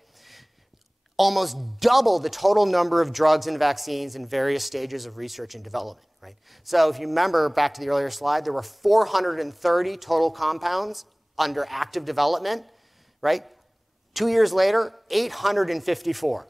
Almost double the total number of drugs and vaccines in various stages of research and development, right? So, if you remember back to the earlier slide, there were 430 total compounds under active development, right? Two years later, 854.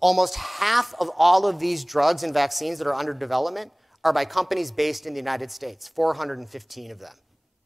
Almost half of all of these drugs and vaccines that are under development are by companies based in the United States, 415 of them.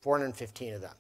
415 of them.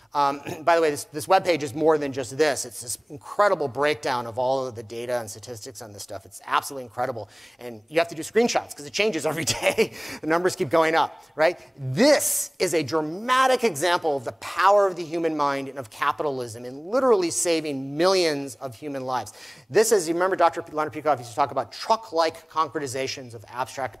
Um, by the way, this, this webpage is more than just this. It's this incredible breakdown of all of the data and statistics on this stuff. It's absolutely incredible. And you have to do screenshots because it changes every day. the numbers keep going up, right? This is a dramatic example of the power of the human mind and of capitalism in literally saving millions of human lives. This is, you remember Dr. Leonard Peikoff used to talk about truck-like concretizations of abstract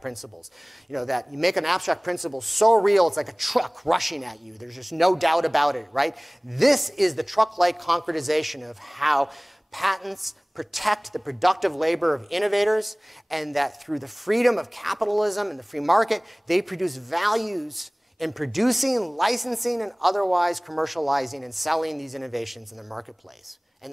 principles. You know, that you make an abstract principle so real, it's like a truck rushing at you. There's just no doubt about it, right? Right? This is the truck-like concretization of how patents protect the productive labor of innovators and that through the freedom of capitalism and the free market, they produce values in producing, licensing, and otherwise commercializing and selling these innovations in the marketplace. And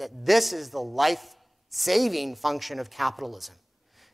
that this is the life saving function of capitalism.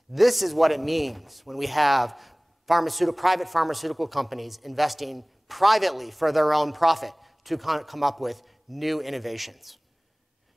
This is what it means when we have pharmaceutical, private pharmaceutical companies investing privately for their own profit to come up with new innovations.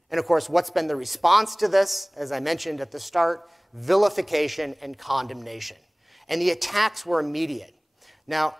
And of course, what's been the response to this? As I mentioned at the start, vilification and condemnation. And the attacks were immediate. Now,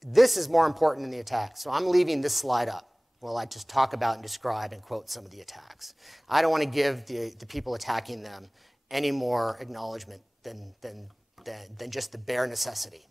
this is more important than the attacks, so I'm leaving this slide up while I just talk about and describe and quote some of the attacks. I don't want to give the, the people attacking them any more acknowledgement than, than, than, than just the bare necessity.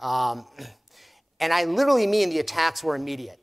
Um, and I literally mean the attacks were immediate.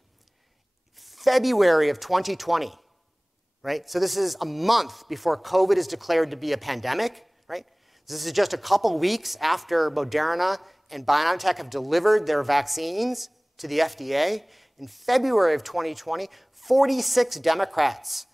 February of 2020, right? So this is a month before COVID is declared to be a pandemic, right? This is just a couple weeks after Moderna and BioNTech have delivered their vaccines to the FDA. In February of 2020, 46 Democrats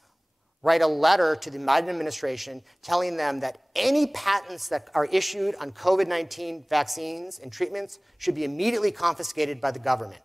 write a letter to the Biden administration telling them that any patents that are issued on COVID 19 vaccines and treatments should be immediately confiscated by the government.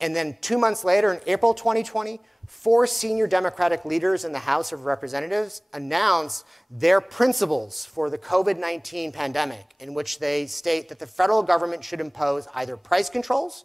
And then two months later, in April 2020, four senior Democratic leaders in the House of Representatives announced their principles for the COVID 19 pandemic, in which they state that the federal government should impose either price controls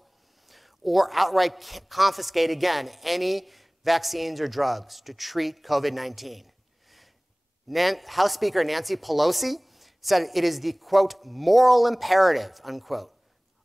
or outright confiscate again any vaccines or drugs to treat COVID 19. House Speaker Nancy Pelosi said it is the quote, moral imperative, unquote,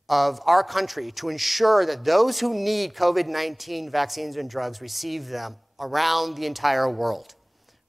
of our country to ensure that those who need COVID 19 vaccines and drugs receive them around the entire world.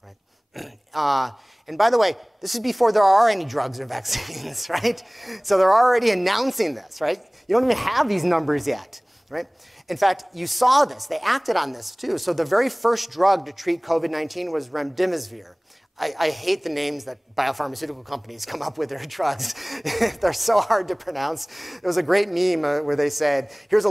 Right? Uh, and by the way, this is before there are any drugs or vaccines, right? So they're already announcing this, right? You don't even have these numbers yet, right? In fact, you saw this. They acted on this too. So the very first drug to treat COVID 19 was remdesivir. I, I, hate the names that biopharmaceutical companies come up with their drugs. They're so hard to pronounce. There was a great meme uh, where they said, here's a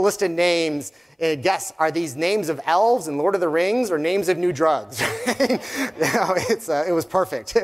list of names. Guess, are these names of elves in Lord of the Rings or names of new drugs? uh, it was perfect.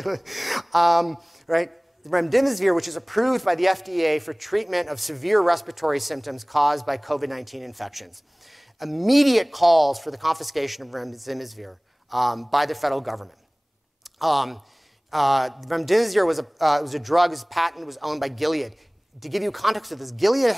um, right? remdesivir, which is approved by the FDA for treatment of severe respiratory symptoms caused by COVID 19 infections. Immediate calls for the confiscation of remdesivir um, by the federal government. Um, uh, remdesivir was a, uh, was a drug, its patent was owned by Gilead. To give you context of this, Gilead,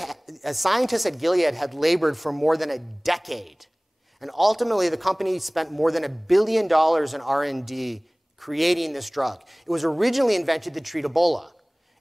scientists at Gilead had labored for more than a decade. And ultimately, the company spent more than a billion dollars in R&D creating this drug. It was originally invented to treat Ebola,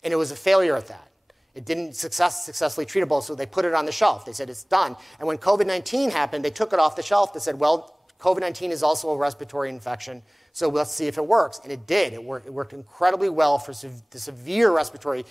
and it was a failure at that. It didn't success, successfully treat Ebola, so they put it on the shelf. They said it's done. And when COVID 19 happened, they took it off the shelf. They said, well, COVID 19 is also a respiratory infection, so let's see if it works. And it did. It worked, it worked incredibly well for se the severe respiratory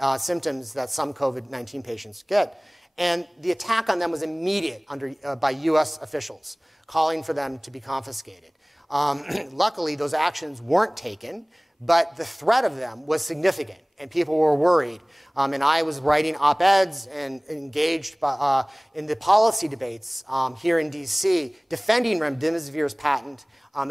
uh, symptoms that some COVID 19 patients get. And the attack on them was immediate under, uh, by US officials, calling for them to be confiscated. Um, luckily, those actions weren't taken, but the threat of them was significant, and people were worried. Um, and I was writing op eds and engaged by, uh, in the policy debates um, here in DC, defending remdesivir's patent um,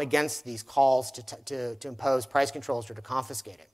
against these calls to, to, to impose price controls or to confiscate it.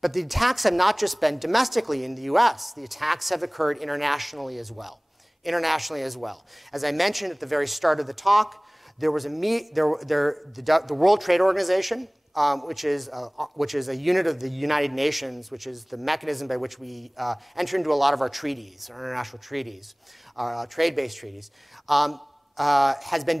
But the attacks have not just been domestically in the US, the attacks have occurred internationally as well. Internationally as well. As I mentioned at the very start of the talk, there was a me, there, there, the, the World Trade Organization, um, which, is, uh, which is a unit of the United Nations, which is the mechanism by which we uh, enter into a lot of our treaties, our international treaties, our uh, trade-based treaties, um, uh, has been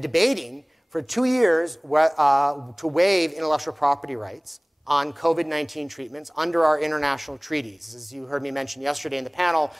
debating for two years uh, to waive intellectual property rights on COVID-19 treatments under our international treaties. As you heard me mention yesterday in the panel,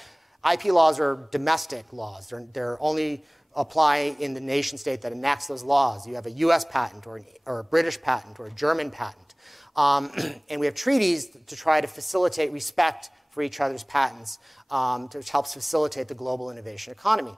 IP laws are domestic laws. They're, they're only apply in the nation state that enacts those laws. You have a US patent or, an, or a British patent or a German patent. Um, and we have treaties to try to facilitate respect for each other's patents, um, which helps facilitate the global innovation economy.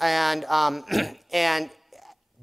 And, um, and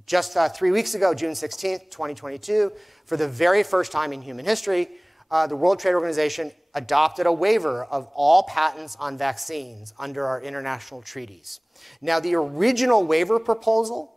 just uh, three weeks ago, June 16th, 2022, for the very first time in human history, uh, the World Trade Organization adopted a waiver of all patents on vaccines under our international treaties. Now, the original waiver proposal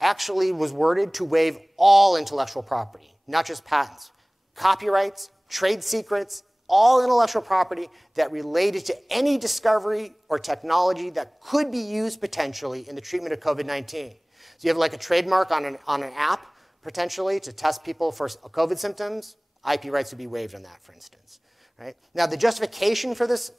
actually was worded to waive all intellectual property, not just patents, copyrights, trade secrets, all intellectual property that related to any discovery or technology that could be used potentially in the treatment of COVID 19. So you have like a trademark on an, on an app potentially to test people for COVID symptoms, IP rights would be waived on that, for instance. Right? Now, the justification for this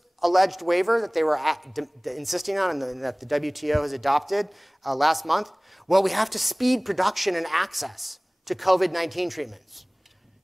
alleged waiver that they were at, insisting on and, the, that the WTO has adopted uh, last month? Well, we have to speed production and access to COVID 19 treatments.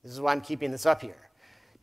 This is why I'm keeping this up here.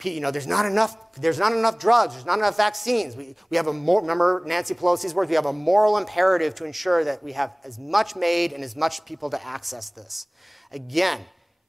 You know, there's not enough, there's not enough drugs, there's not enough vaccines. We, we have a more, remember Nancy Pelosi's words, we have a moral imperative to ensure that we have as much made and as much people to access this. Again,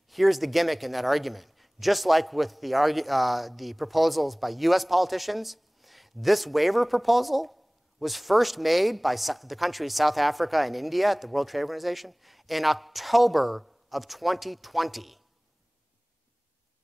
here's the gimmick in that argument. Just like with the, uh, the proposals by US politicians, this waiver proposal was first made by the countries South Africa and India at the World Trade Organization in October of 2020,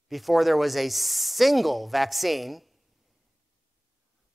before there was a single vaccine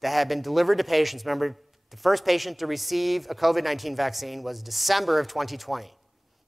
that had been delivered to patients. Remember, the first patient to receive a COVID 19 vaccine was December of 2020.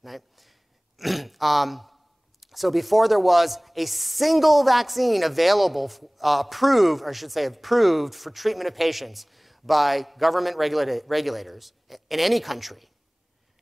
Right? um, so before there was a single vaccine available, uh, approved, or I should say approved for treatment of patients by government regulators in any country,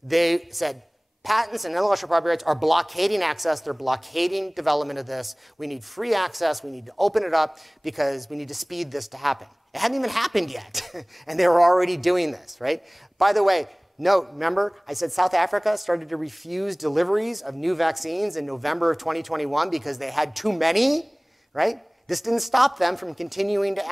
they said patents and intellectual property rights are blockading access. They're blockading development of this. We need free access. We need to open it up because we need to speed this to happen. It hadn't even happened yet, and they were already doing this, right? By the way, note, remember, I said South Africa started to refuse deliveries of new vaccines in November of 2021 because they had too many, right? This didn't stop them from continuing to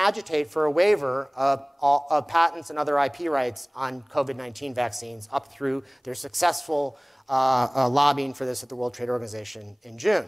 agitate for a waiver of, of patents and other IP rights on COVID 19 vaccines up through their successful uh, uh, lobbying for this at the World Trade Organization in June.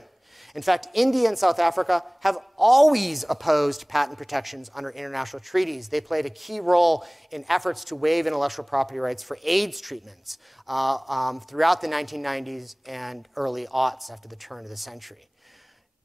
In fact, India and South Africa have always opposed patent protections under international treaties. They played a key role in efforts to waive intellectual property rights for AIDS treatments uh, um, throughout the 1990s and early aughts after the turn of the century.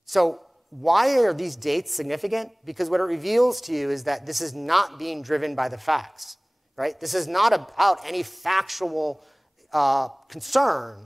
So, why are these dates significant? Because what it reveals to you is that this is not being driven by the facts, right? This is not about any factual uh, concern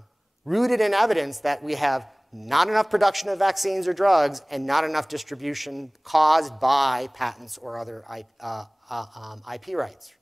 rooted in evidence that we have not enough production of vaccines or drugs and not enough distribution caused by patents or other IP, uh, uh, um, IP rights.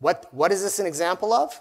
What, what is this an example of?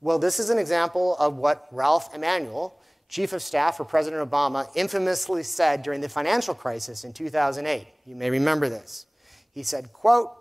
Well, this is an example of what Rahm Emanuel, chief of staff for President Obama, infamously said during the financial crisis in 2008. You may remember this. He said, quote,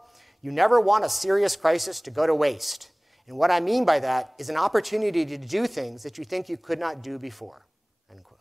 you never want a serious crisis to go to waste. And what I mean by that is an opportunity to do things that you think you could not do before. End quote.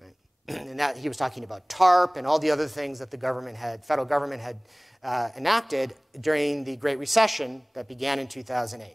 Right? and that he was talking about TARP and all the other things that the government had, federal government had uh, enacted during the Great Recession that began in 2008.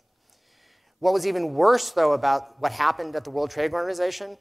What was even worse, though, about what happened at the World Trade Organization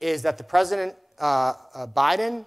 is that the President uh, uh, Biden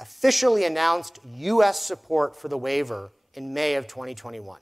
officially announced U.S. support for the waiver in May of 2021.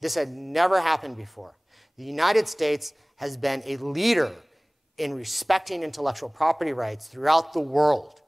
This had never happened before. The United States has been a leader in respecting intellectual property rights throughout the world.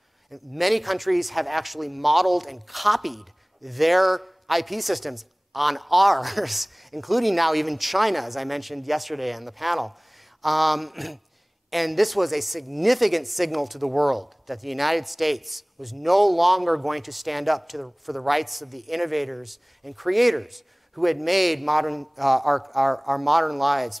Many countries have actually modeled and copied their IP systems on ours, including now even China, as I mentioned yesterday on the panel. Um, and this was a significant signal to the world that the United States was no longer going to stand up the, for the rights of the innovators and creators who had made modern, uh, our, our, our, modern lives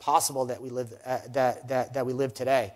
possible that we live, uh, that, that, that we live today.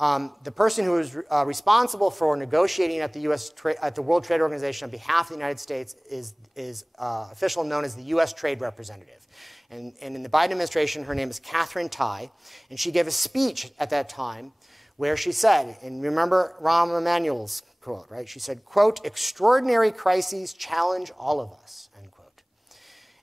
Um, the person who was uh, responsible for negotiating at the, US tra- at the World Trade Organization on behalf of the United States is, is uh, official known as the U.S. Trade Representative. And, and in the Biden administration, her name is Katherine Tai, and she gave a speech at that time where she said, and remember Rahm Emanuel's quote, right? She said, quote, extraordinary crises challenge all of us.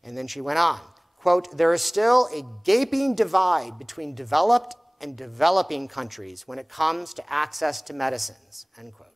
And then she went on, quote, there is still a gaping divide between developed and developing countries when it comes to access to medicines, end quote.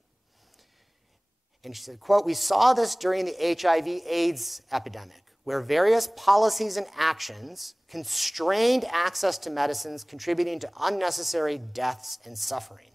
And she said, quote, we saw this during the HIV AIDS epidemic, where various policies and actions constrained access to medicines, contributing to unnecessary deaths and suffering.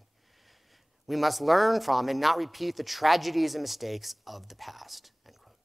We must learn from and not repeat the tragedies and mistakes of the past. End quote.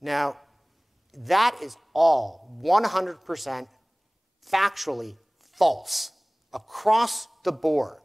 Now, that is all 100% factually false across the board.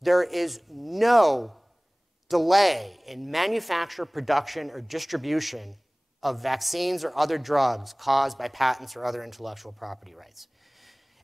There is no delay in manufacture, production, or distribution of vaccines or other drugs caused by patents or other intellectual property rights.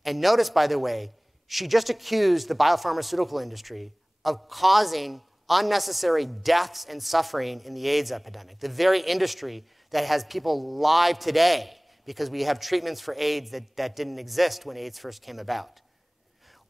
And notice, by the way, she just accused the biopharmaceutical industry of causing unnecessary deaths and suffering in the AIDS epidemic, the very industry that has people live today because we have treatments for AIDS that, that didn't exist when AIDS first came about.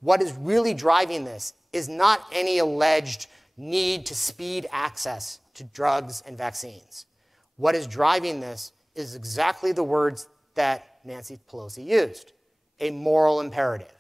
What is really driving this is not any alleged need to speed access to drugs and vaccines. What is driving this is exactly the words that Nancy Pelosi used a moral imperative.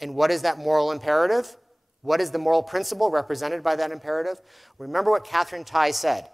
And what is that moral imperative? What is the moral principle represented by that imperative? Remember what Katherine Tai said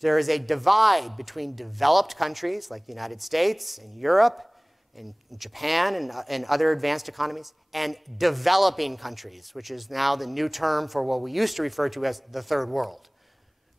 There is a divide between developed countries like the United States and Europe and Japan and, uh, and other advanced economies, and developing countries, which is now the new term for what we used to refer to as the third world.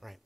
Right?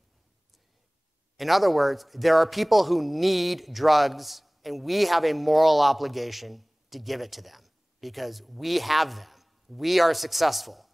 In other words, there are people who need drugs, and we have a moral obligation to give it to them because we have them. We are successful.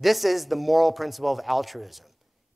This is the moral principle of altruism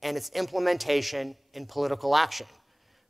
and its implementation in political action,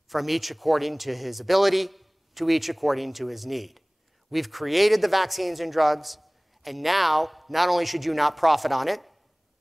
from each according to his ability to each according to his need. We've created the vaccines and drugs, and now not only should you not profit on it,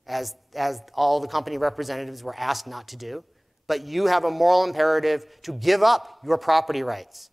as, as all the company representatives were asked not to do, but you have a moral imperative to give up your property rights,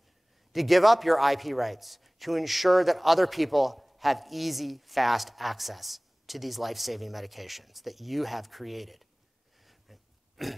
to give up your IP rights, to ensure that other people have easy, fast access to these life saving medications that you have created.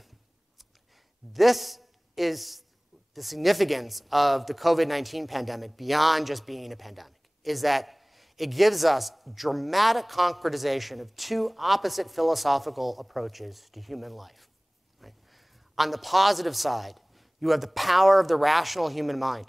this is the significance of the COVID 19 pandemic beyond just being a pandemic is that it gives us dramatic concretization of two opposite philosophical approaches to human life. Right? On the positive side, you have the power of the rational human mind,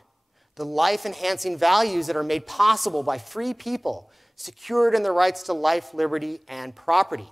the life enhancing values that are made possible by free people secured in the rights to life, liberty, and property.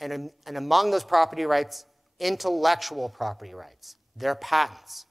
And, and among those property rights, intellectual property rights, their patents.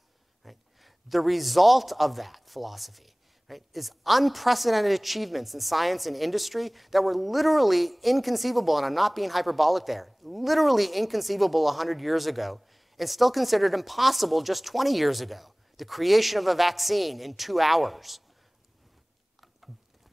The result of that philosophy right, is unprecedented achievements in science and industry that were literally inconceivable, and I'm not being hyperbolic there, literally inconceivable 100 years ago, and still considered impossible just 20 years ago. The creation of a vaccine in two hours.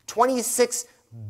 26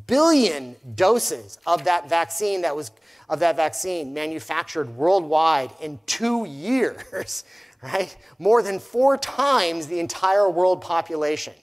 billion doses of that vaccine that was of that vaccine manufactured worldwide in two years right? More than four times the entire world population,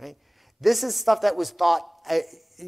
right? This is stuff that was thought, uh,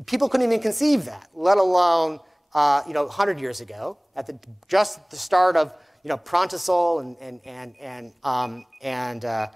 people couldn't even conceive that, let alone, uh, you know, 100 years ago, at the, just the start of, you know, Prontosil and, and, and, and, um, and, uh,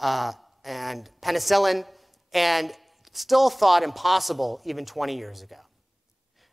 uh and penicillin, and still thought impossible even 20 years ago.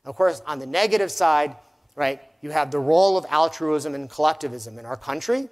Of course, on the negative side, right, you have the role of altruism and collectivism in our country,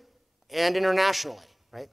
and internationally, right?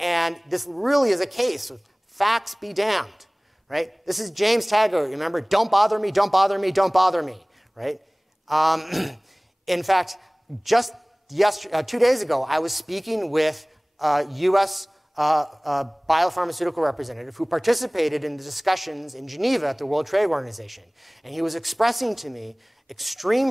And this really is a case of facts be damned, right? This is James Taggart, remember? Don't bother me, don't bother me, don't bother me, right? Um, in fact, just yesterday, uh, two days ago, I was speaking with a U.S. Uh, uh, biopharmaceutical representative who participated in the discussions in Geneva at the World Trade Organization. And he was expressing to me extreme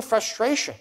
frustration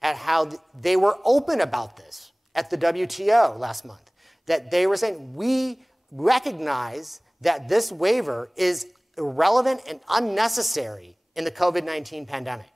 at how they were open about this at the WTO last month that they were saying we recognize that this waiver is irrelevant and unnecessary in the COVID 19 pandemic.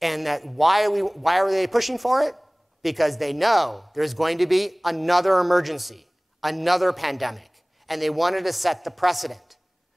And that why are, we, why are they pushing for it? Because they know there's going to be another emergency, another pandemic. And they wanted to set the precedent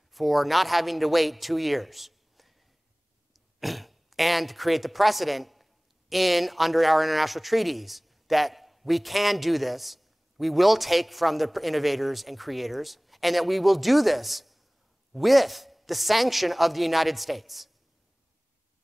for not having to wait two years and to create the precedent in under our international treaties that we can do this, we will take from the innovators and creators, and that we will do this with the sanction of the United States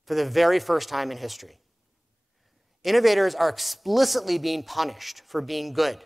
for the very first time in history. Innovators are explicitly being punished for being good,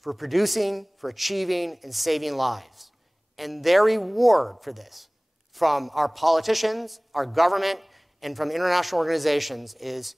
for producing, for achieving, and saving lives. And their reward for this from our politicians, our government, and from international organizations is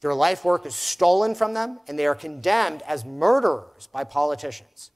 their life work is stolen from them, and they are condemned as murderers by politicians.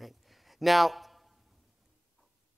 Right? Now,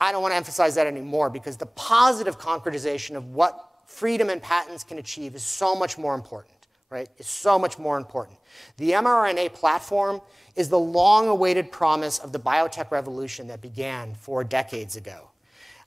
I don't want to emphasize that anymore because the positive concretization of what freedom and patents can achieve is so much more important, right? It's so much more important. The mRNA platform is the long awaited promise of the biotech revolution that began four decades ago.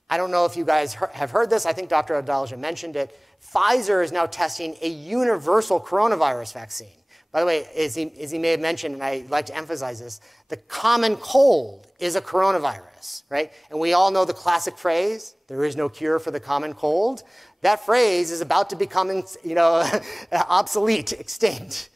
I don't know if you guys have heard this. I think Dr. Adalja mentioned it. Pfizer is now testing a universal coronavirus vaccine. By the way, as he, as he may have mentioned, and I like to emphasize this, the common cold is a coronavirus, right? And we all know the classic phrase, there is no cure for the common cold. That phrase is about to become, you know, obsolete, extinct.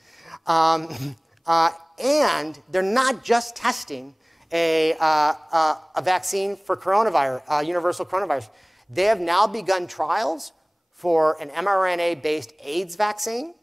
Um, uh, and they're not just testing a, uh, uh, a vaccine for coronavirus, uh, universal coronavirus. They have now begun trials for an mRNA based AIDS vaccine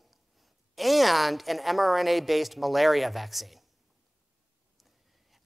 and an mRNA based malaria vaccine.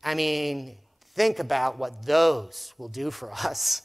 I mean, think about what those will do for us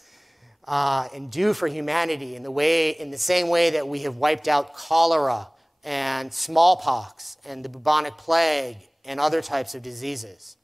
uh, and do for humanity in the, way, in the same way that we have wiped out cholera and smallpox and the bubonic plague and other types of diseases.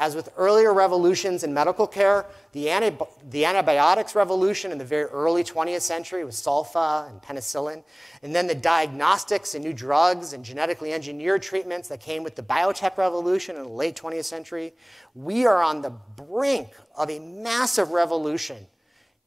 As with earlier revolutions in medical care, the, anti- the, antibiotics revolution in the very early 20th century with sulfa and penicillin, and then the diagnostics and new drugs and genetically engineered treatments that came with the biotech revolution in the late 20th century, we are on the brink of a massive revolution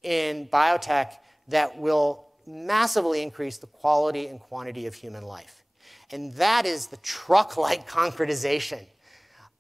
in biotech that will massively increase the quality and quantity of human life. And that is the truck like concretization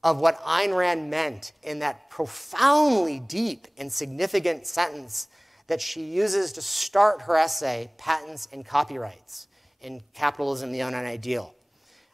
of what Ayn Rand meant in that profoundly deep and significant sentence that she uses to start her essay, Patents and Copyrights in Capitalism, the Unknown Ideal.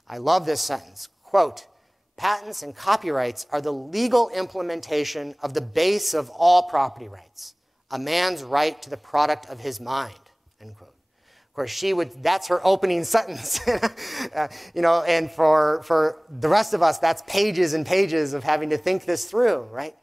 I love this sentence. Quote, patents and copyrights are the legal implementation of the base of all property rights, a man's right to the product of his mind, course, she would, that's her opening sentence. uh, you know, and for, for the rest of us, that's pages and pages of having to think this through, right?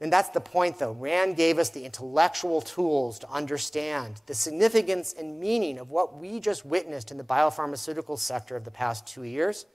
And that's the point, though. Rand gave us the intellectual tools to understand the significance and meaning of what we just witnessed in the biopharmaceutical sector of the past two years,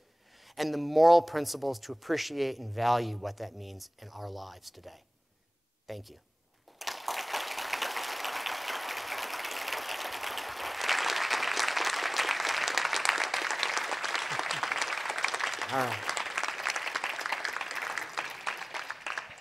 and the moral principles to appreciate and value what that means in our lives today. Thank you.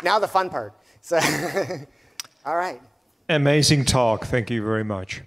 Now the fun part. So, all right. Amazing talk. Thank you very much.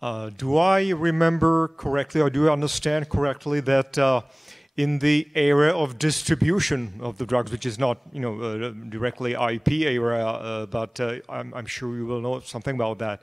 Uh, do I remember correctly, or do I understand correctly that uh, in the area of distribution of the drugs, which is not, you know, uh, directly IP area, uh, but uh, I'm, I'm sure you will know something about that.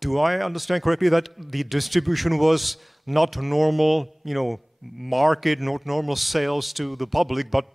Do I understand correctly that the distribution was not normal, you know, market, not normal sales to the public, but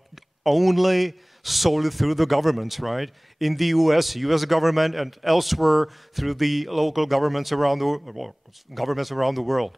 only solely through the governments, right? In the US, US government, and elsewhere through the local governments around the, governments around the world.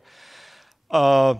Uh,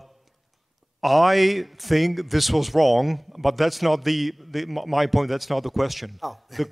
I think this was wrong, but that's not the, the my point. That's not the question. Oh. the,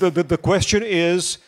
the, the, the question is,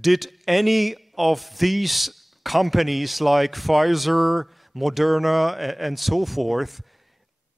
did any of these companies like Pfizer, Moderna, and so forth.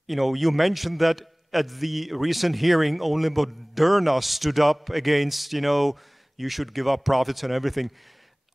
You know, you mentioned that at the recent hearing, only Moderna stood up against, you know, you should give up profits and everything.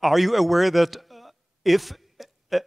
Are you aware that uh, if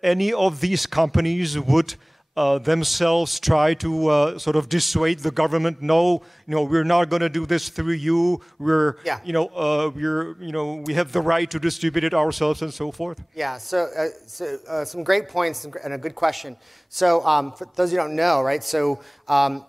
any of these companies would uh, themselves try to uh, sort of dissuade the government. No, you know, we're not going to do this through you. We're, yeah. you know, uh, we're, you know, we have the right to distribute it ourselves and so forth. Yeah. So, uh, so uh, some great points and a good question. So, um, for those who don't know, right? So, um,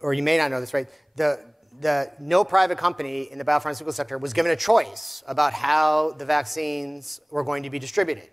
or you may not know this, right? The the no private company in the biopharmaceutical sector was given a choice about how the vaccines were going to be distributed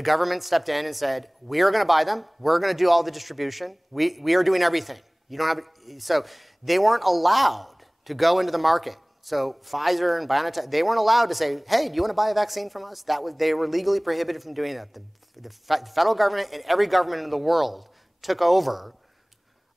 the government stepped in and said, we are going to buy them. We're going to do all the distribution. We, we are doing everything. You don't have, so they weren't allowed to go into the market. So Pfizer and BioNTech, they weren't allowed to say, hey, do you want to buy a vaccine from us? That was, they were legally prohibited from doing that. The, the federal government and every government in the world took over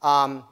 um,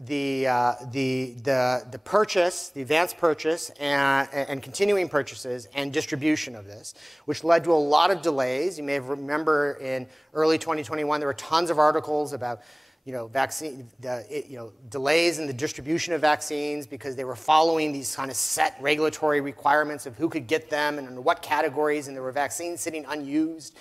the, uh, the, the, the purchase, the advanced purchase, and, and continuing purchases and distribution of this, which led to a lot of delays. You may remember in early 2021, there were tons of articles about you know, vaccine, you know, delays in the distribution of vaccines because they were following these kind of set regulatory requirements of who could get them and in what categories, and there were vaccines sitting unused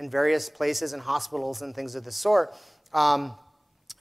in various places and hospitals and things of the sort. Um,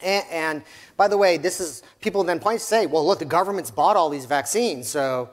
and, and, by the way, this is people then point to say, well, look, the government's bought all these vaccines, so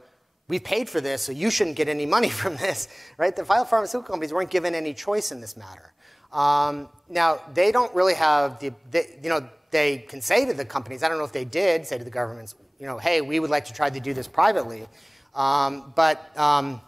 we paid for this, so you shouldn't get any money from this, right? The biopharmaceutical companies weren't given any choice in this matter. Um, now, they don't really have the, they, you know, they can say to the companies, I don't know if they did say to the governments, you know, hey, we would like to try to do this privately. Um, but, um,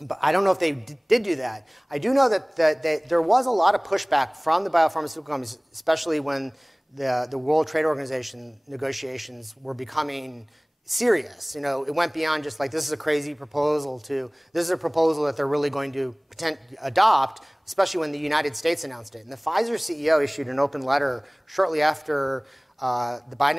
but I don't know if they did do that. I do know that, that they, there was a lot of pushback from the biopharmaceutical companies, especially when the, the World Trade Organization negotiations were becoming serious. You know, it went beyond just like this is a crazy proposal to this is a proposal that they're really going to pretend, adopt, especially when the United States announced it. And the Pfizer CEO issued an open letter shortly after uh, the Biden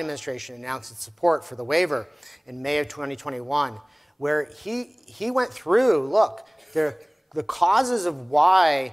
administration announced its support for the waiver in May of 2021, where he, he went through look, the, the causes of why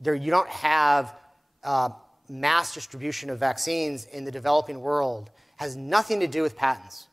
there, you don't have uh, mass distribution of vaccines in the developing world has nothing to do with patents.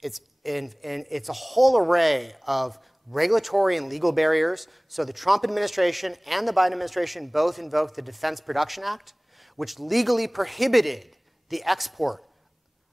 It's, it's a whole array of regulatory and legal barriers. So the Trump administration and the Biden administration both invoked the Defense Production Act, which legally prohibited the export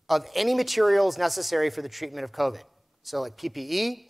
of any materials necessary for the treatment of COVID. So, like PPE,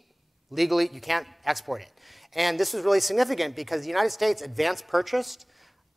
legally, you can't export it. And this was really significant because the United States advanced purchased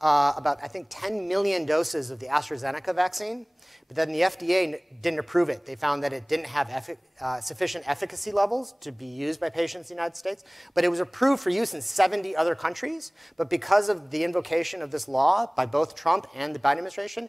uh, about, I think, 10 million doses of the AstraZeneca vaccine, but then the FDA didn't approve it. They found that it didn't have effic uh, sufficient efficacy levels to be used by patients in the United States, but it was approved for use in 70 other countries. But because of the invocation of this law by both Trump and the Biden administration,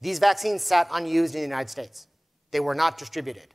these vaccines sat unused in the United States. They were not distributed.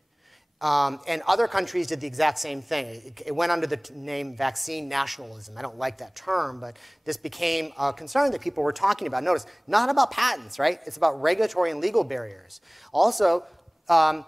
Um, and other countries did the exact same thing. It, it went under the name vaccine nationalism. I don't like that term, but this became a concern that people were talking about. Notice, not about patents, right? It's about regulatory and legal barriers. Also, um,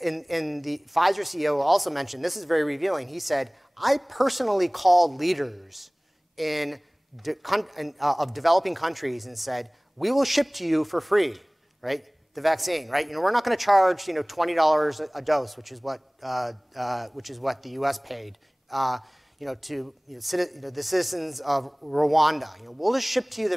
in, in the Pfizer CEO also mentioned, this is very revealing. He said, I personally called leaders in, de, in uh, of developing countries and said, we will ship to you for free, right? The vaccine, right? You know, we're not going to charge, you know, twenty dollars a dose, which is what, uh, uh, which is what the U.S. paid, uh, you know, to you know, you know, the citizens of Rwanda. You know, we'll just ship to you the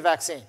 vaccine.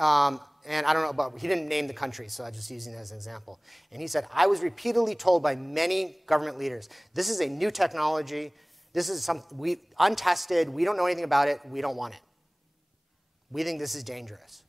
Um, and I don't know about, he didn't name the country, so I'm just using it as an example. And he said, I was repeatedly told by many government leaders, this is a new technology, this is something we untested, we don't know anything about it, we don't want it. We think this is dangerous.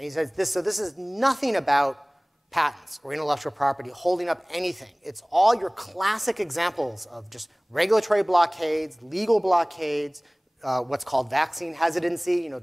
And he says this, so this is nothing about patents or intellectual property holding up anything. It's all your classic examples of just regulatory blockades, legal blockades, uh, what's called vaccine hesitancy, you know,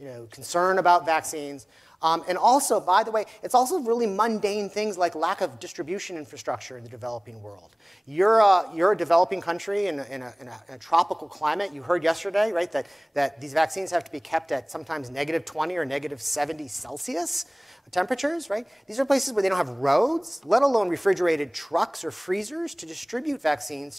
you know, concern about vaccines. Um, and also, by the way, it's also really mundane things like lack of distribution infrastructure in the developing world. You're a, you're a developing country in a, in, a, in, in a, tropical climate. You heard yesterday, right, that, that these vaccines have to be kept at sometimes negative 20 or negative 70 Celsius temperatures, right? These are places where they don't have roads, let alone refrigerated trucks or freezers to distribute vaccines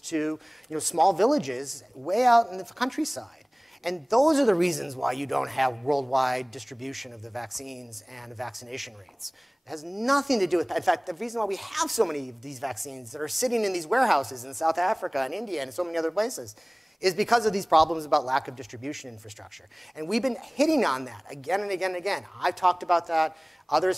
to you know, small villages way out in the countryside. And those are the reasons why you don't have worldwide distribution of the vaccines and vaccination rates. It has nothing to do with, in fact, the reason why we have so many of these vaccines that are sitting in these warehouses in South Africa and India and so many other places is because of these problems about lack of distribution infrastructure. And we've been hitting on that again and again and again. I've talked about that, others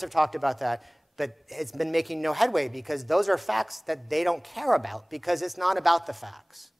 have talked about that, but it's been making no headway because those are facts that they don't care about because it's not about the facts.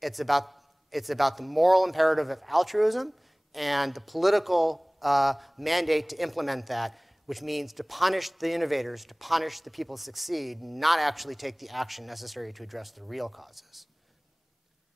It's about it's about the moral imperative of altruism and the political uh, mandate to implement that, which means to punish the innovators, to punish the people who succeed, not actually take the action necessary to address the real causes.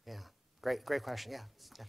Yeah, great, great question. Yeah.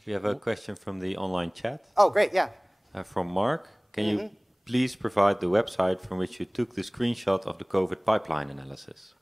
We have a question from the online chat. Oh, great. Yeah. Uh, from Mark. Can mm -hmm. you mm-hmm. please provide the website from which you took the screenshot of the COVID pipeline analysis?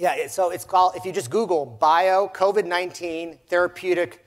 Yeah, so it's called, if you just Google bio COVID 19 therapeutic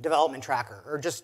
development tracker, or just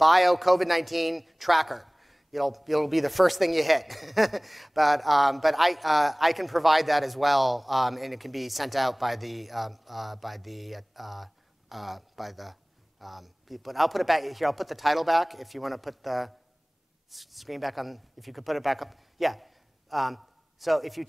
bio COVID 19 tracker, it'll, it'll be the first thing you hit. but um, but I, uh, I can provide that as well, um, and it can be sent out by the, um, uh, by the, uh, uh by the um, people. I'll put it back here, I'll put the title back if you want to put the screen back on, if you could put it back up. Yeah. Um, so if you,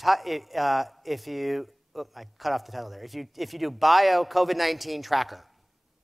uh, if you oh, I cut off the title there. If you, if you do bio COVID 19 tracker,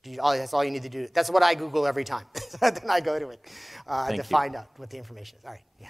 you, all, that's all you need to do. That's what I Google every time. then I go to it uh, to you. find out what the information is. All right, yeah.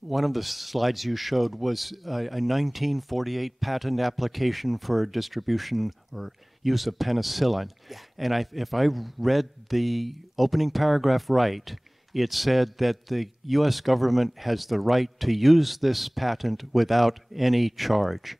One of the slides you showed was a, a 1948 patent application for distribution or use of penicillin. Yeah. And I, if I read the opening paragraph right, it said that the US government has the right to use this patent without any charge.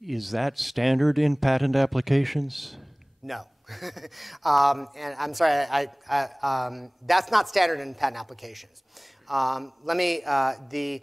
Is that standard in patent applications? No. um, and I'm sorry, I, I, um, that's not standard in patent applications. Um, let me, uh, the,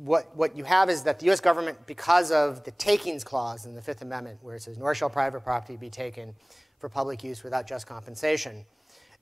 what, what you have is that the US government, because of the takings clause in the Fifth Amendment, where it says, nor shall private property be taken for public use without just compensation,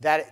that it,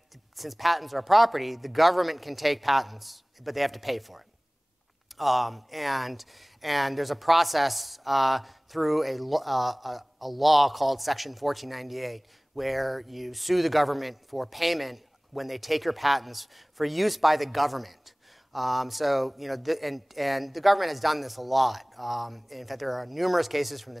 since patents are property, the government can take patents, but they have to pay for it. Um, and, and there's a process uh, through a, uh, a, law called Section 1498 where you sue the government for payment when they take your patents for use by the government. Um, so, you know, the, and, and the government has done this a lot. Um, in fact, there are numerous cases from the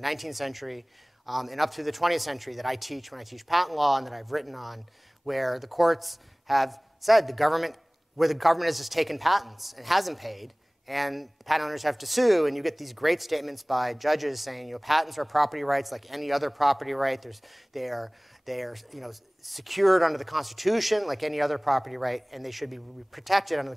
19th century um, and up through the 20th century that I teach when I teach patent law and that I've written on, where the courts have said the government, where the government has just taken patents and hasn't paid, and patent owners have to sue, and you get these great statements by judges saying, you know, patents are property rights like any other property right. There's, they are they are you know, secured under the Constitution like any other property right, and they should be protected under the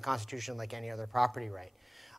Constitution like any other property right.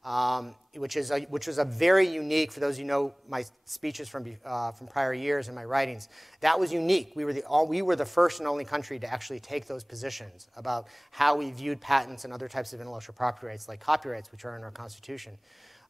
Um, which, is a, which was a very unique, for those of you know my speeches from, uh, from prior years and my writings, that was unique. We were, the, all, we were the first and only country to actually take those positions about how we viewed patents and other types of intellectual property rights, like copyrights, which are in our Constitution,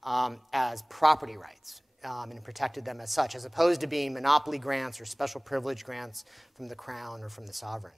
um, as property rights um, and protected them as such, as opposed to being monopoly grants or special privilege grants from the crown or from the sovereign.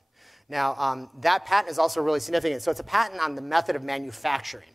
Now, um, that patent is also really significant. So it's a patent on the method of manufacturing.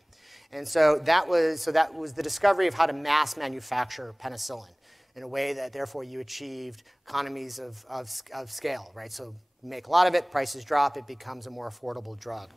And so that was, so that was the discovery of how to mass manufacture penicillin in a way that therefore you achieved economies of, of, of scale, right? So make a lot of it, prices drop, it becomes a more affordable drug.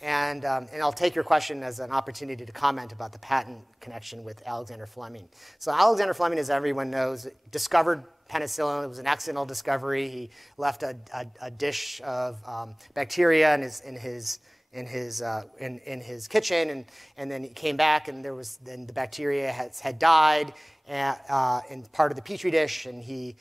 And, um, and I'll take your question as an opportunity to comment about the patent connection with Alexander Fleming. So Alexander Fleming, as everyone knows, discovered penicillin. It was an accidental discovery. He left a, a, a dish of um, bacteria in his, in his, in his, uh, in, in his kitchen, and, and then he came back, and there was then the bacteria has, had died at, uh, in part of the petri dish, and he,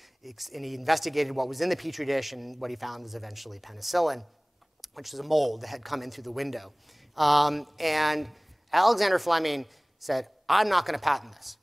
and he investigated what was in the petri dish, and what he found was eventually penicillin which is a mold that had come in through the window. Um, and Alexander Fleming said, I'm not going to patent this.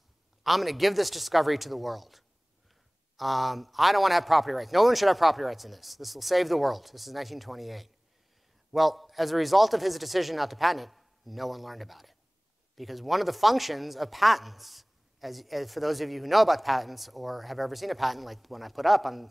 I'm going to give this discovery to the world. Um, I don't want to have property rights. No one should have property rights in this. This will save the world. This is 1928. Well, as a result of his decision not to patent it, no one learned about it. Because one of the functions of patents, as, as for those of you who know about patents or have ever seen a patent like the one I put up on,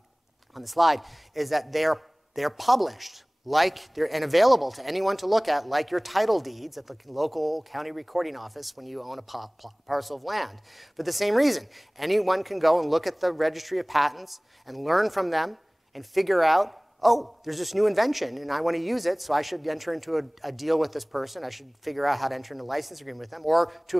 on the slide, is that they're, they're published like they're, and available to anyone to look at, like your title deeds at the local county recording office when you own a parcel of land. For the same reason, anyone can go and look at the registry of patents and learn from them and figure out oh, there's this new invention and I want to use it, so I should enter into a, a, deal with this person. I should figure out how to enter into a license agreement with them, or to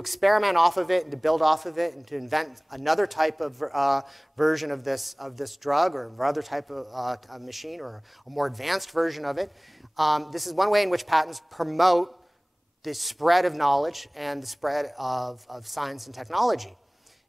experiment off of it and to build off of it and to invent another type of uh, version of this, of this drug or other type of uh, machine or a more advanced version of it. Um, this is one way in which patents promote the spread of knowledge and the spread of, of science and technology.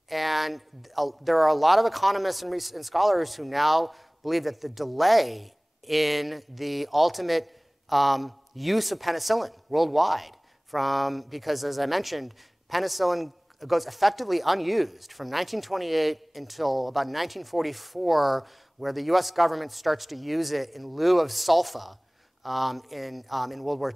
And uh, there are a lot of economists and, and scholars who now believe that the delay in the ultimate um, use of penicillin worldwide. From, because as I mentioned, penicillin goes effectively unused from 1928 until about 1944, where the US government starts to use it in lieu of sulfa um, in, um, in World War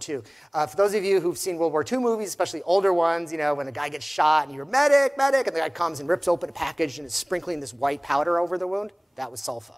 II. Uh, for those of you who've seen World War II movies, especially older ones, you know, when a guy gets shot and you're medic, medic, and the guy comes and rips open a package and is sprinkling this white powder over the wound, that was sulfa.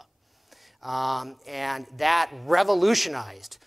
Um, and that revolutionized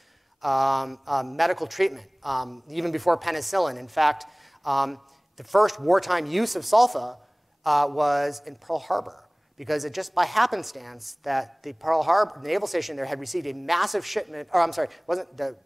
um, uh, medical treatment, um, even before penicillin. In fact, um, the first wartime use of sulfa uh, was in Pearl Harbor because it just by happenstance that the Pearl Harbor naval station there had received a massive shipment, or I'm sorry, wasn't the,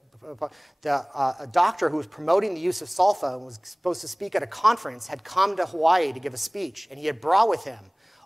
the uh, a doctor who was promoting the use of sulfa and was supposed to speak at a conference had come to Hawaii to give a speech, and he had brought with him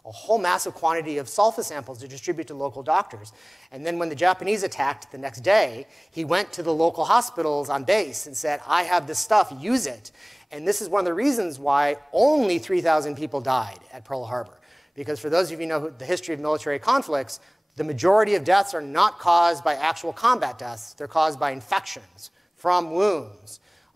a whole massive quantity of sulfa samples to distribute to local doctors. And then when the Japanese attacked the next day, he went to the local hospitals on base and said, I have this stuff, use it. And this is one of the reasons why only 3,000 people died at Pearl Harbor. Because for those of you who know the history of military conflicts, the majority of deaths are not caused by actual combat deaths, they're caused by infections from wounds.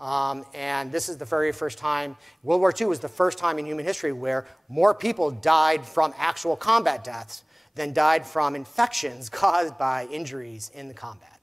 Um, and this is the very first time, World War II was the first time in human history where more people died from actual combat deaths than died from infections caused by injuries in the combat.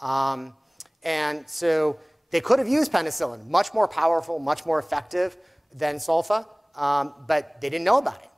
Um, and so they could have used penicillin, much more powerful, much more effective, than sulfa, um, but they didn't know about it.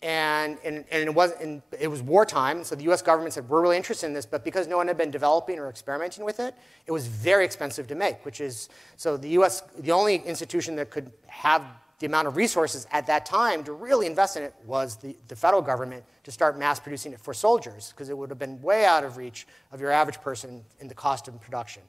And, and, and, it, was, and it was wartime, so the US government said, we're really interested in this, but because no one had been developing or experimenting with it, it was very expensive to make, which is, so the US, the only institution that could have the amount of resources at that time to really invest in it was the, the federal government to start mass producing it for soldiers, because it would have been way out of reach of your average person in the cost of production.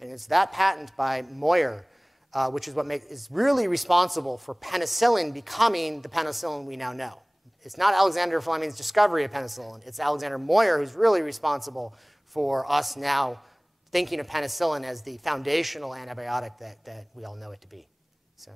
And it's that patent by Moyer, uh, which is what make, is really responsible for penicillin becoming the penicillin we now know. It's not Alexander Fleming's discovery of penicillin. It's Alexander Moyer who's really responsible for us now thinking of penicillin as the foundational antibiotic that, that we all know it to be. So,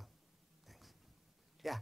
thanks. Yeah.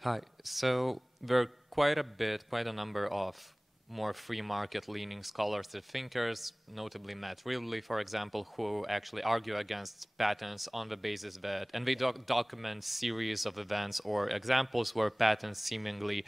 Hi. So there are quite a bit, quite a number of more free market leaning scholars and thinkers, notably Matt Ridley, for example, who actually argue against patents on the basis that, and they doc document series of events or examples where patents seemingly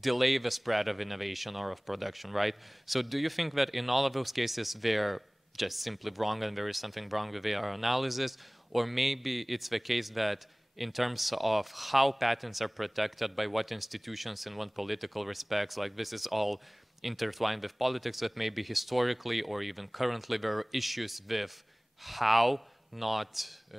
delay the spread of innovation or of production, right? So do you think that in all of those cases they're just simply wrong and there is something wrong with their analysis? Or maybe it's the case that in terms of how patents are protected by what institutions in what political respects, like this is all intertwined with politics that maybe historically or even currently there are issues with how, not uh,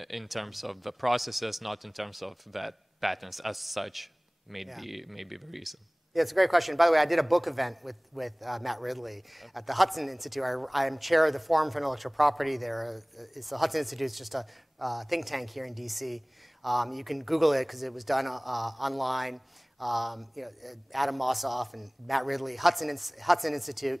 in terms of the processes, not in terms of that patents as such may, yeah. be, may be the reason. Yeah, it's a great question. By the way, I did a book event with, with uh, Matt Ridley at the Hudson Institute. I, I, am chair of the Forum for Intellectual Property there. Uh, it's the Hudson Institute is just a uh, think tank here in DC. Um, you can Google it because it was done uh, online um, you know, Adam Mossoff and Matt Ridley, Hudson, Hudson Institute,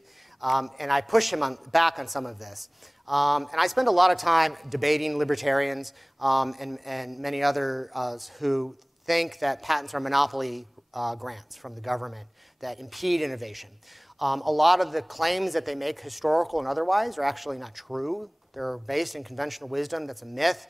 um, and I push him on, back on some of this. Um, and I spend a lot of time debating libertarians um, and, and, many others uh, who think that patents are monopoly uh, grants from the government that impede innovation. Um, a lot of the claims that they make, historical and otherwise, are actually not true. They're based in conventional wisdom. That's a myth.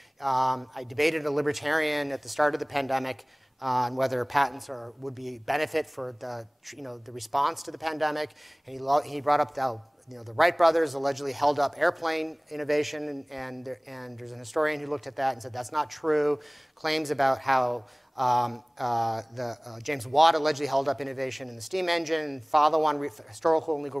Um, I debated a libertarian at the start of the pandemic on whether patents are, would be benefit for the, you know, the response to the pandemic. And he, he brought up the, you know, the Wright brothers allegedly held up airplane innovation, and, and, and there's an historian who looked at that and said that's not true. Claims about how um, uh, the, uh, James Watt allegedly held up innovation in the steam engine. Follow-on historical and legal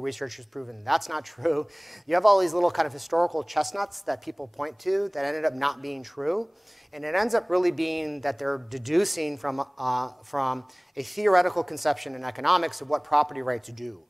research has proven that's not true. You have all these little kind of historical chestnuts that people point to that ended up not being true. And it ends up really being that they're deducing from, uh, from a theoretical conception in economics of what property rights do.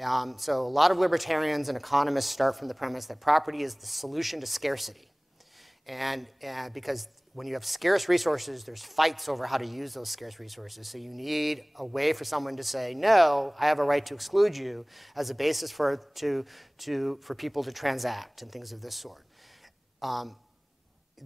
Um, so a lot of libertarians and economists start from the premise that property is the solution to scarcity. And, and because when you have scarce resources, there's fights over how to use those scarce resources. So you need a way for someone to say, no, I have a right to exclude you as a basis for, to, to, for people to transact and things of this sort. Um,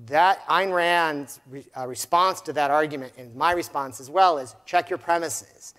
that Ayn Rand's re, uh, response to that argument, and my response as well, is check your premises.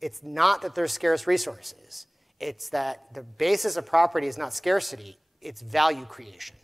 It's not that there's scarce resources. It's that the basis of property is not scarcity, it's value creation.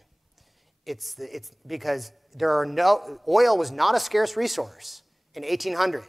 It's, the, it's because there are no, oil was not a scarce resource in 1800,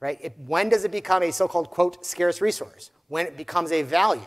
right? It, when does it become a so-called, quote, scarce resource? When it becomes a value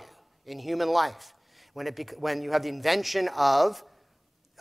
in human life. When, it when you have the invention of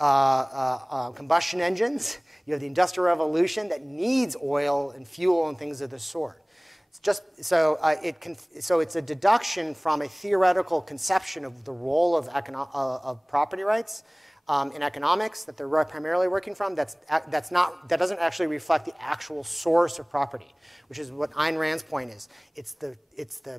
uh, uh, uh, combustion engines. You have the Industrial Revolution that needs oil and fuel and things of the sort. It's just so uh, it can, so it's a deduction from a theoretical conception of the role of, uh, of property rights um, in economics that they're primarily working from. That's that's not that doesn't actually reflect the actual source of property, which is what Ayn Rand's point is. It's the it's the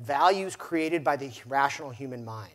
values created by the rational human mind.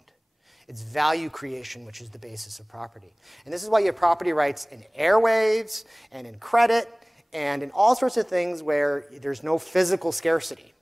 It's value creation, which is the basis of property. And this is why you have property rights in airwaves and in credit and in all sorts of things where there's no physical scarcity.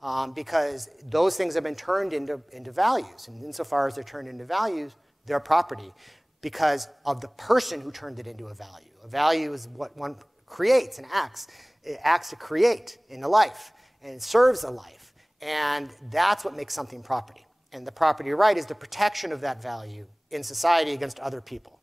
Um, because those things have been turned into, into values. And insofar as they're turned into values, they're property because of the person who turned it into a value. A value is what one creates and acts. It acts to create in a life, and serves a life. And that's what makes something property. And the property right is the protection of that value in society against other people.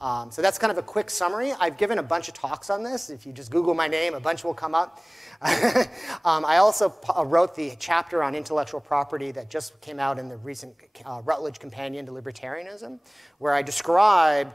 Um, so that's kind of a quick summary. I've given a bunch of talks on this. If you just Google my name, a bunch will come up. um, I also uh, wrote the chapter on intellectual property that just came out in the recent uh, Routledge Companion to Libertarianism, where I describe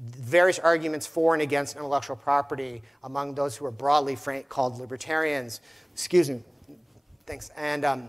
various arguments for and against intellectual property among those who are broadly called libertarians. Excuse me. Thanks. And, um,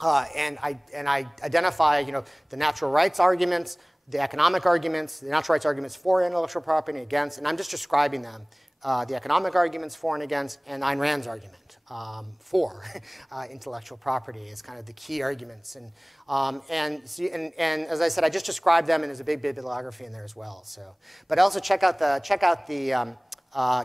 uh, and, I, and I identify you know, the natural rights arguments, the economic arguments, the natural rights arguments for intellectual property and against, and I'm just describing them. Uh, the economic arguments for and against, and Ayn Rand's argument um, for uh, intellectual property is kind of the key arguments. And, um, and, and, and, as I said, I just described them, and there's a big bibliography in there as well. So, but also check out the check out the um, uh,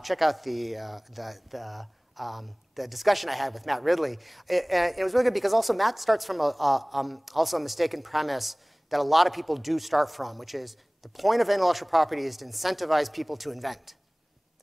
check out the uh, the, the um, the discussion I had with Matt Ridley. It, it, was really good because also Matt starts from a, a um, also a mistaken premise that a lot of people do start from, which is the point of intellectual property is to incentivize people to invent.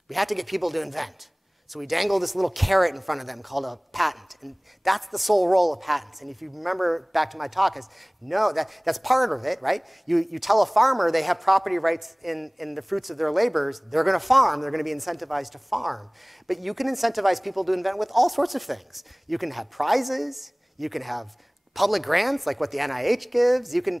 We have to get people to invent. So we dangle this little carrot in front of them called a patent. And that's the sole role of patents. And if you remember back to my talk, is no, that, that's part of it, right? You, you tell a farmer they have property rights in, in the fruits of their labors, they're going to farm, they're going to be incentivized to farm. But you can incentivize people to invent with all sorts of things. You can have prizes, you can have public grants like what the NIH gives, you can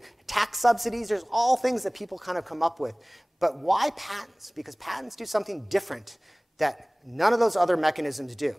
tax subsidies, there's all things that people kind of come up with. But why patents? Because patents do something different that none of those other mechanisms do.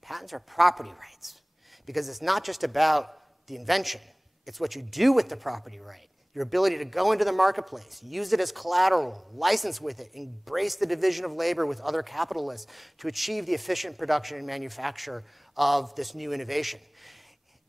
Patents are property rights because it's not just about the invention, it's what you do with the property right. Your ability to go into the marketplace, use it as collateral, license with it, embrace the division of labor with other capitalists to achieve the efficient production and manufacture of this new innovation.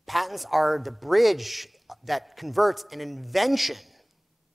Patents are the bridge that converts an invention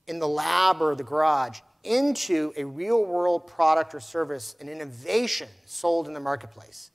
in the lab or the garage into a real world product or service, an innovation sold in the marketplace.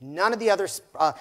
None of the other uh,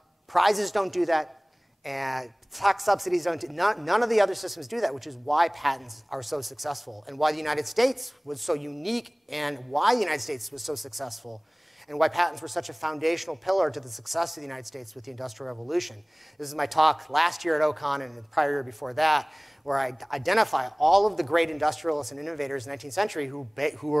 prizes don't do that, and tax subsidies don't do none, none of the other systems do that, which is why patents are so successful and why the United States was so unique and why the United States was so successful and why patents were such a foundational pillar to the success of the United States with the Industrial Revolution. This is my talk last year at OCON and the prior year before that, where I identify all of the great industrialists and innovators in the 19th century who, who, were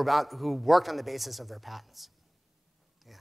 about, who worked on the basis of their patents. Yeah.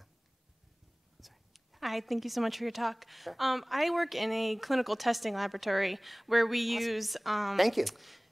Hi, thank you so much for your talk. Sure. Um, I work in a clinical testing laboratory where we awesome. use. Um, thank you.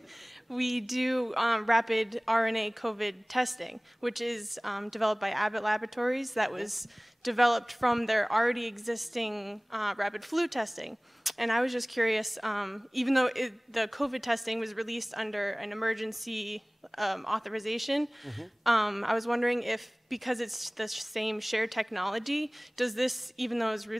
we do um, rapid RNA COVID testing, which is um, developed by Abbott Laboratories that was developed from their already existing uh, rapid flu testing. And I was just curious, um, even though it, the COVID testing was released under an emergency um, authorization, mm-hmm. um, I was wondering if, because it's the same shared technology, does this, even though it's re-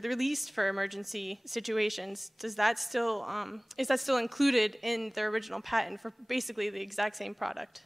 released for emergency situations, does that still, um, is that still included in the original patent for basically the exact same product?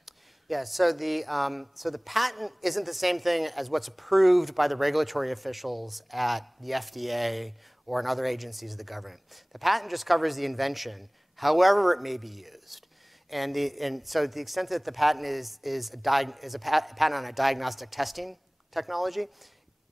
Yeah, so the, um, so the patent isn't the same thing as what's approved by the regulatory officials at the FDA or in other agencies of the government. The patent just covers the invention, however it may be used. And, the, and so the extent that the patent is, is, a, is a patent on a diagnostic testing technology,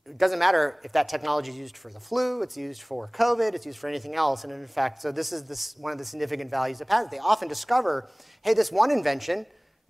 it doesn't matter if that technology is used for the flu, it's used for COVID, it's used for anything else. And in fact, so this is this, one of the significant values of patents. They often discover, hey, this one invention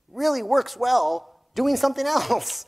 really works well doing something else.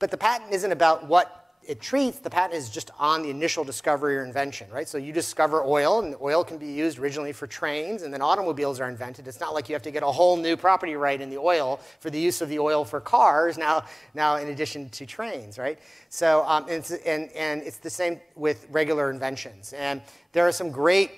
But the patent isn't about what it treats, the patent is just on the initial discovery or invention, right? So you discover oil, and oil can be used originally for trains, and then automobiles are invented. It's not like you have to get a whole new property right in the oil for the use of the oil for cars now, now in addition to trains, right? So, um, and, it's, and, and it's the same with regular inventions. And there are some great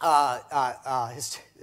uh, uh, uh,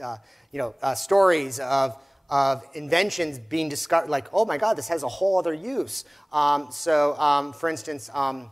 uh you know, uh, stories of of inventions being discovered, like, oh my God, this has a whole other use. Um, so, um, for instance, um,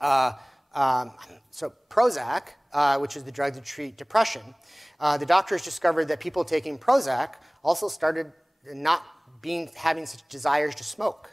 uh, um, so Prozac, uh, which is the drug to treat depression, uh, the doctors discovered that people taking Prozac also started not being having such desires to smoke.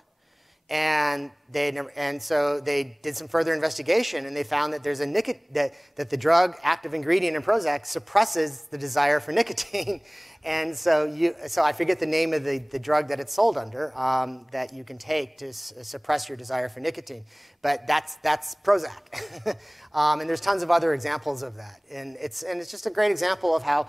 And, they never, and so they did some further investigation and they found that there's a nicot- that, that the drug active ingredient in Prozac suppresses the desire for nicotine and so, you, so I forget the name of the, the drug that it's sold under um, that you can take to suppress your desire for nicotine. But that's, that's Prozac. um, and there's tons of other examples of that. And it's, and it's just a great example of how,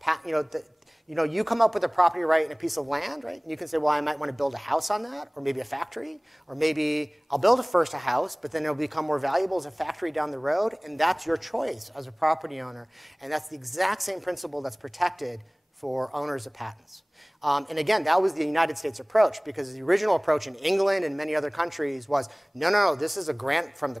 you know, the, you know, you come up with a property right in a piece of land, right? And you can say, well, I might want to build a house on that, or maybe a factory, or maybe I'll build first a house, but then it'll become more valuable as a factory down the road, and that's your choice as a property owner. And that's the exact same principle that's protected for owners of patents. Um, and again, that was the United States approach because the original approach in England and many other countries was no, no, no, this is a grant from the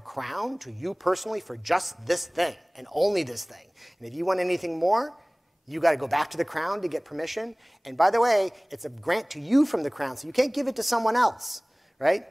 crown to you personally for just this thing and only this thing. And if you want anything more, you got to go back to the crown to get permission. And by the way, it's a grant to you from the crown, so you can't give it to someone else, right?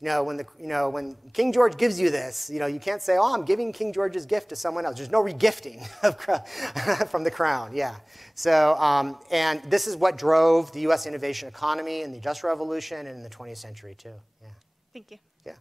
You know, when, the, you know, when King George gives you this, you know, you can't say, oh, I'm giving King George's gift to someone else. There's no regifting from the crown, yeah. So, um, and this is what drove the U.S. innovation economy in the Industrial Revolution and in the 20th century, too, yeah. Thank you. Yeah.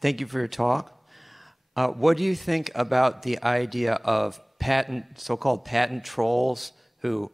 Thank you for your talk. Uh, what do you think about the idea of patent, so-called patent trolls who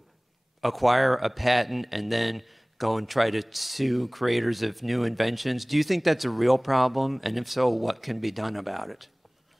acquire a patent and then go and try to sue creators of new inventions. Do you think that's a real problem? And if so, what can be done about it?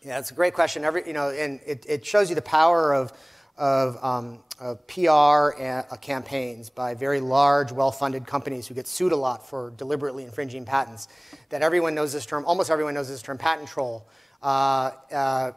Yeah, it's a great question. Every, you know, and it, it shows you the power of, of, um, of PR and, uh, campaigns by very large, well-funded companies who get sued a lot for deliberately infringing patents. That everyone knows this term, almost everyone knows this term, patent troll. Uh, uh,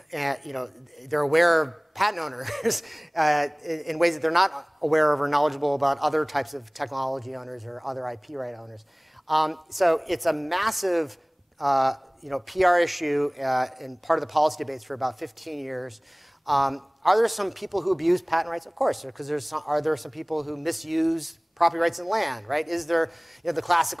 and, you know, they're aware of patent owners uh, in, ways that they're not aware of or knowledgeable about other types of technology owners or other IP right owners. Um, so it's a massive, uh, you know, PR issue uh, and part of the policy debates for about 15 years. Um, are there some people who abuse patent rights? Of course, because there's some, are there some people who misuse property rights in land, right? Is there you know, the classic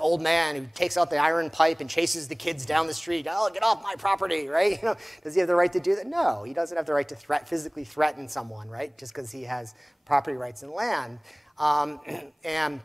old man who takes out the iron pipe and chases the kids down the street? Oh, get off my property, right? You know, does he have the right to do that? No, he doesn't have the right to threat, physically threaten someone, right? Just because he has property rights in land. Um, and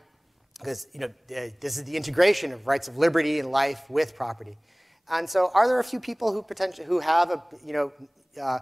because you know, this is the integration of rights of liberty and life with property. And so, are there a few people who potentially who have a you know, uh,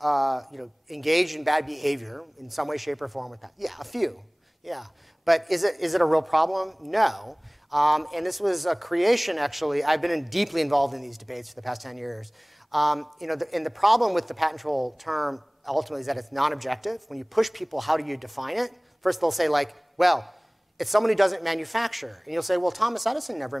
uh, you know, engaged in bad behavior in some way, shape, or form with that? Yeah, a few. Yeah. But is it, is it a real problem? No. Um, and this was a creation, actually. I've been in, deeply involved in these debates for the past 10 years. Um, you know, the, and the problem with the patent troll term ultimately is that it's non-objective. When you push people, how do you define it? First, they'll say, like, well, it's someone who doesn't manufacture. And you'll say, well, Thomas Edison never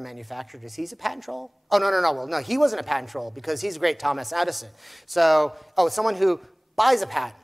manufactured. Is he a patent troll? Oh, no, no, no. Well, no, he wasn't a patent troll because he's a great Thomas Edison. So, oh, it's someone who buys a patent.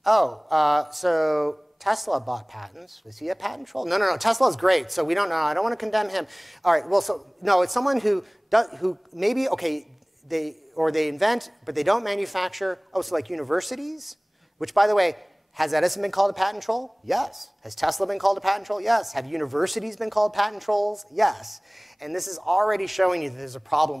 Oh, uh, so Tesla bought patents. Was he a patent troll? No, no, no. Tesla's great, so we don't know. I don't want to condemn him. All right. Well, so no, it's someone who does, who maybe okay, they or they invent, but they don't manufacture. Oh, so like universities, which by the way, has Edison been called a patent troll? Yes. Has Tesla been called a patent troll? Yes. Have universities been called patent trolls? Yes. And this is already showing you that there's a problem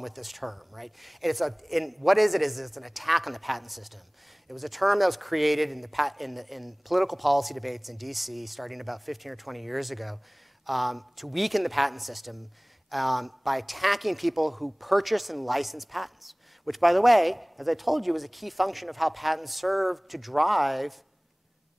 with this term, right? And it's a, and what is it? Is it's an attack on the patent system. It was a term that was created in, the, in, the, in political policy debates in DC starting about 15 or 20 years ago um, to weaken the patent system um, by attacking people who purchase and license patents, which, by the way, as I told you, is a key function of how patents serve to drive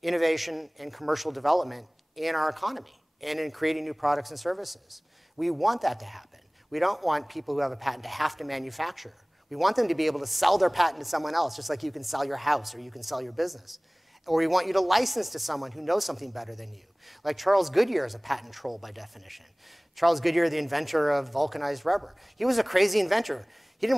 innovation and commercial development in our economy and in creating new products and services. We want that to happen. We don't want people who have a patent to have to manufacture. We want them to be able to sell their patent to someone else, just like you can sell your house or you can sell your business. Or we want you to license to someone who knows something better than you. Like Charles Goodyear is a patent troll by definition. Charles Goodyear, the inventor of vulcanized rubber. He was a crazy inventor. He didn't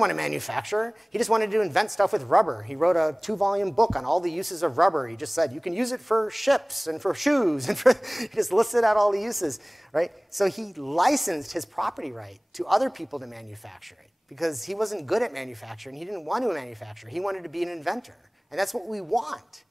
want to manufacture. He just wanted to invent stuff with rubber. He wrote a two-volume book on all the uses of rubber. He just said, you can use it for ships and for shoes. And for, he just listed out all the uses, right? So he licensed his property right to other people to manufacture it because he wasn't good at manufacturing. He didn't want to manufacture. He wanted to be an inventor. And that's what we want.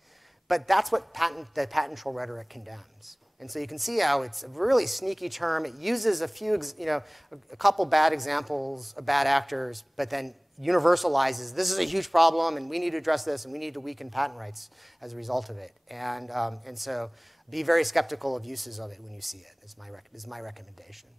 But that's what patent, the patent troll rhetoric condemns. And so you can see how it's a really sneaky term. It uses a few, you know, a couple bad examples of bad actors, but then universalizes this is a huge problem and we need to address this and we need to weaken patent rights as a result of it. And, um, and so be very skeptical of uses of it when you see it, is my, is my recommendation.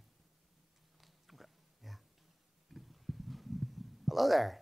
Hello there.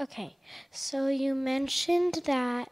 Okay, so you mentioned that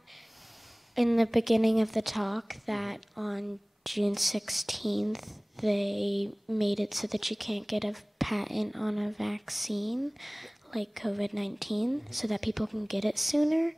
in the beginning of the talk that on June 16th they made it so that you can't get a patent on a vaccine like COVID 19 so that people can get it sooner.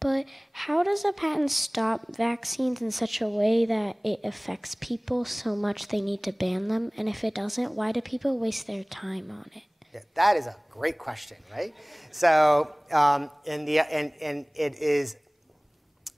But how does a patent stop vaccines in such a way that it affects people so much they need to ban them? And if it doesn't, why do people waste their time on it? Yeah, That is a great question, right? So, um, and, the, and, and it is,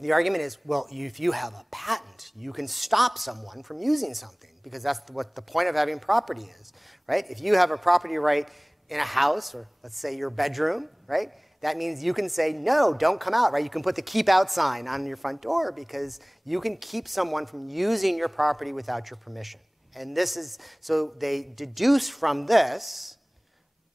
the argument is, well, if you have a patent, you can stop someone from using something because that's what the point of having property is, right? If you have a property right in a house, or let's say your bedroom, right? That means you can say, no, don't come out, right? You can put the keep out sign on your front door because you can keep someone from using your property without your permission. And this is, so they deduce from this,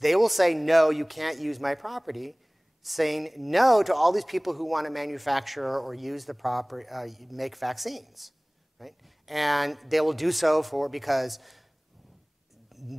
they will say, no, you can't use my property, saying no to all these people who want to manufacture or use the proper, uh, make vaccines, right? And they will do so for, because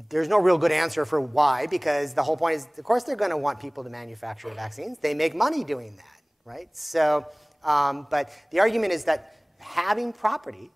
there's no real good answer for why, because the whole point is, of course, they're going to want people to manufacture vaccines. They make money doing that, right? So, um, but the argument is that having property,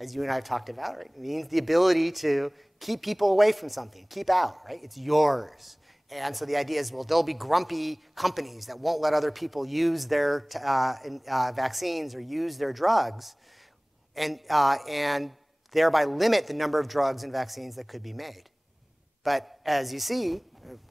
as you and I have talked about, right, means the ability to keep people away from something, keep out, right? It's yours. And so the idea is, well, there'll be grumpy companies that won't let other people use their uh, uh, vaccines or use their drugs, and, uh, and thereby limit the number of drugs and vaccines that could be made. But as you see,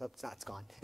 oops, not, it's gone.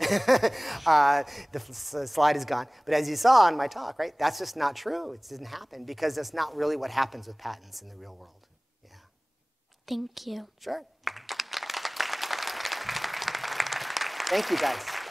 uh, the, the, slide is gone. But as you saw in my talk, right, that's just not true. It didn't happen because that's not really what happens with patents in the real world. Yeah. Thank you. Sure. Thank you, guys.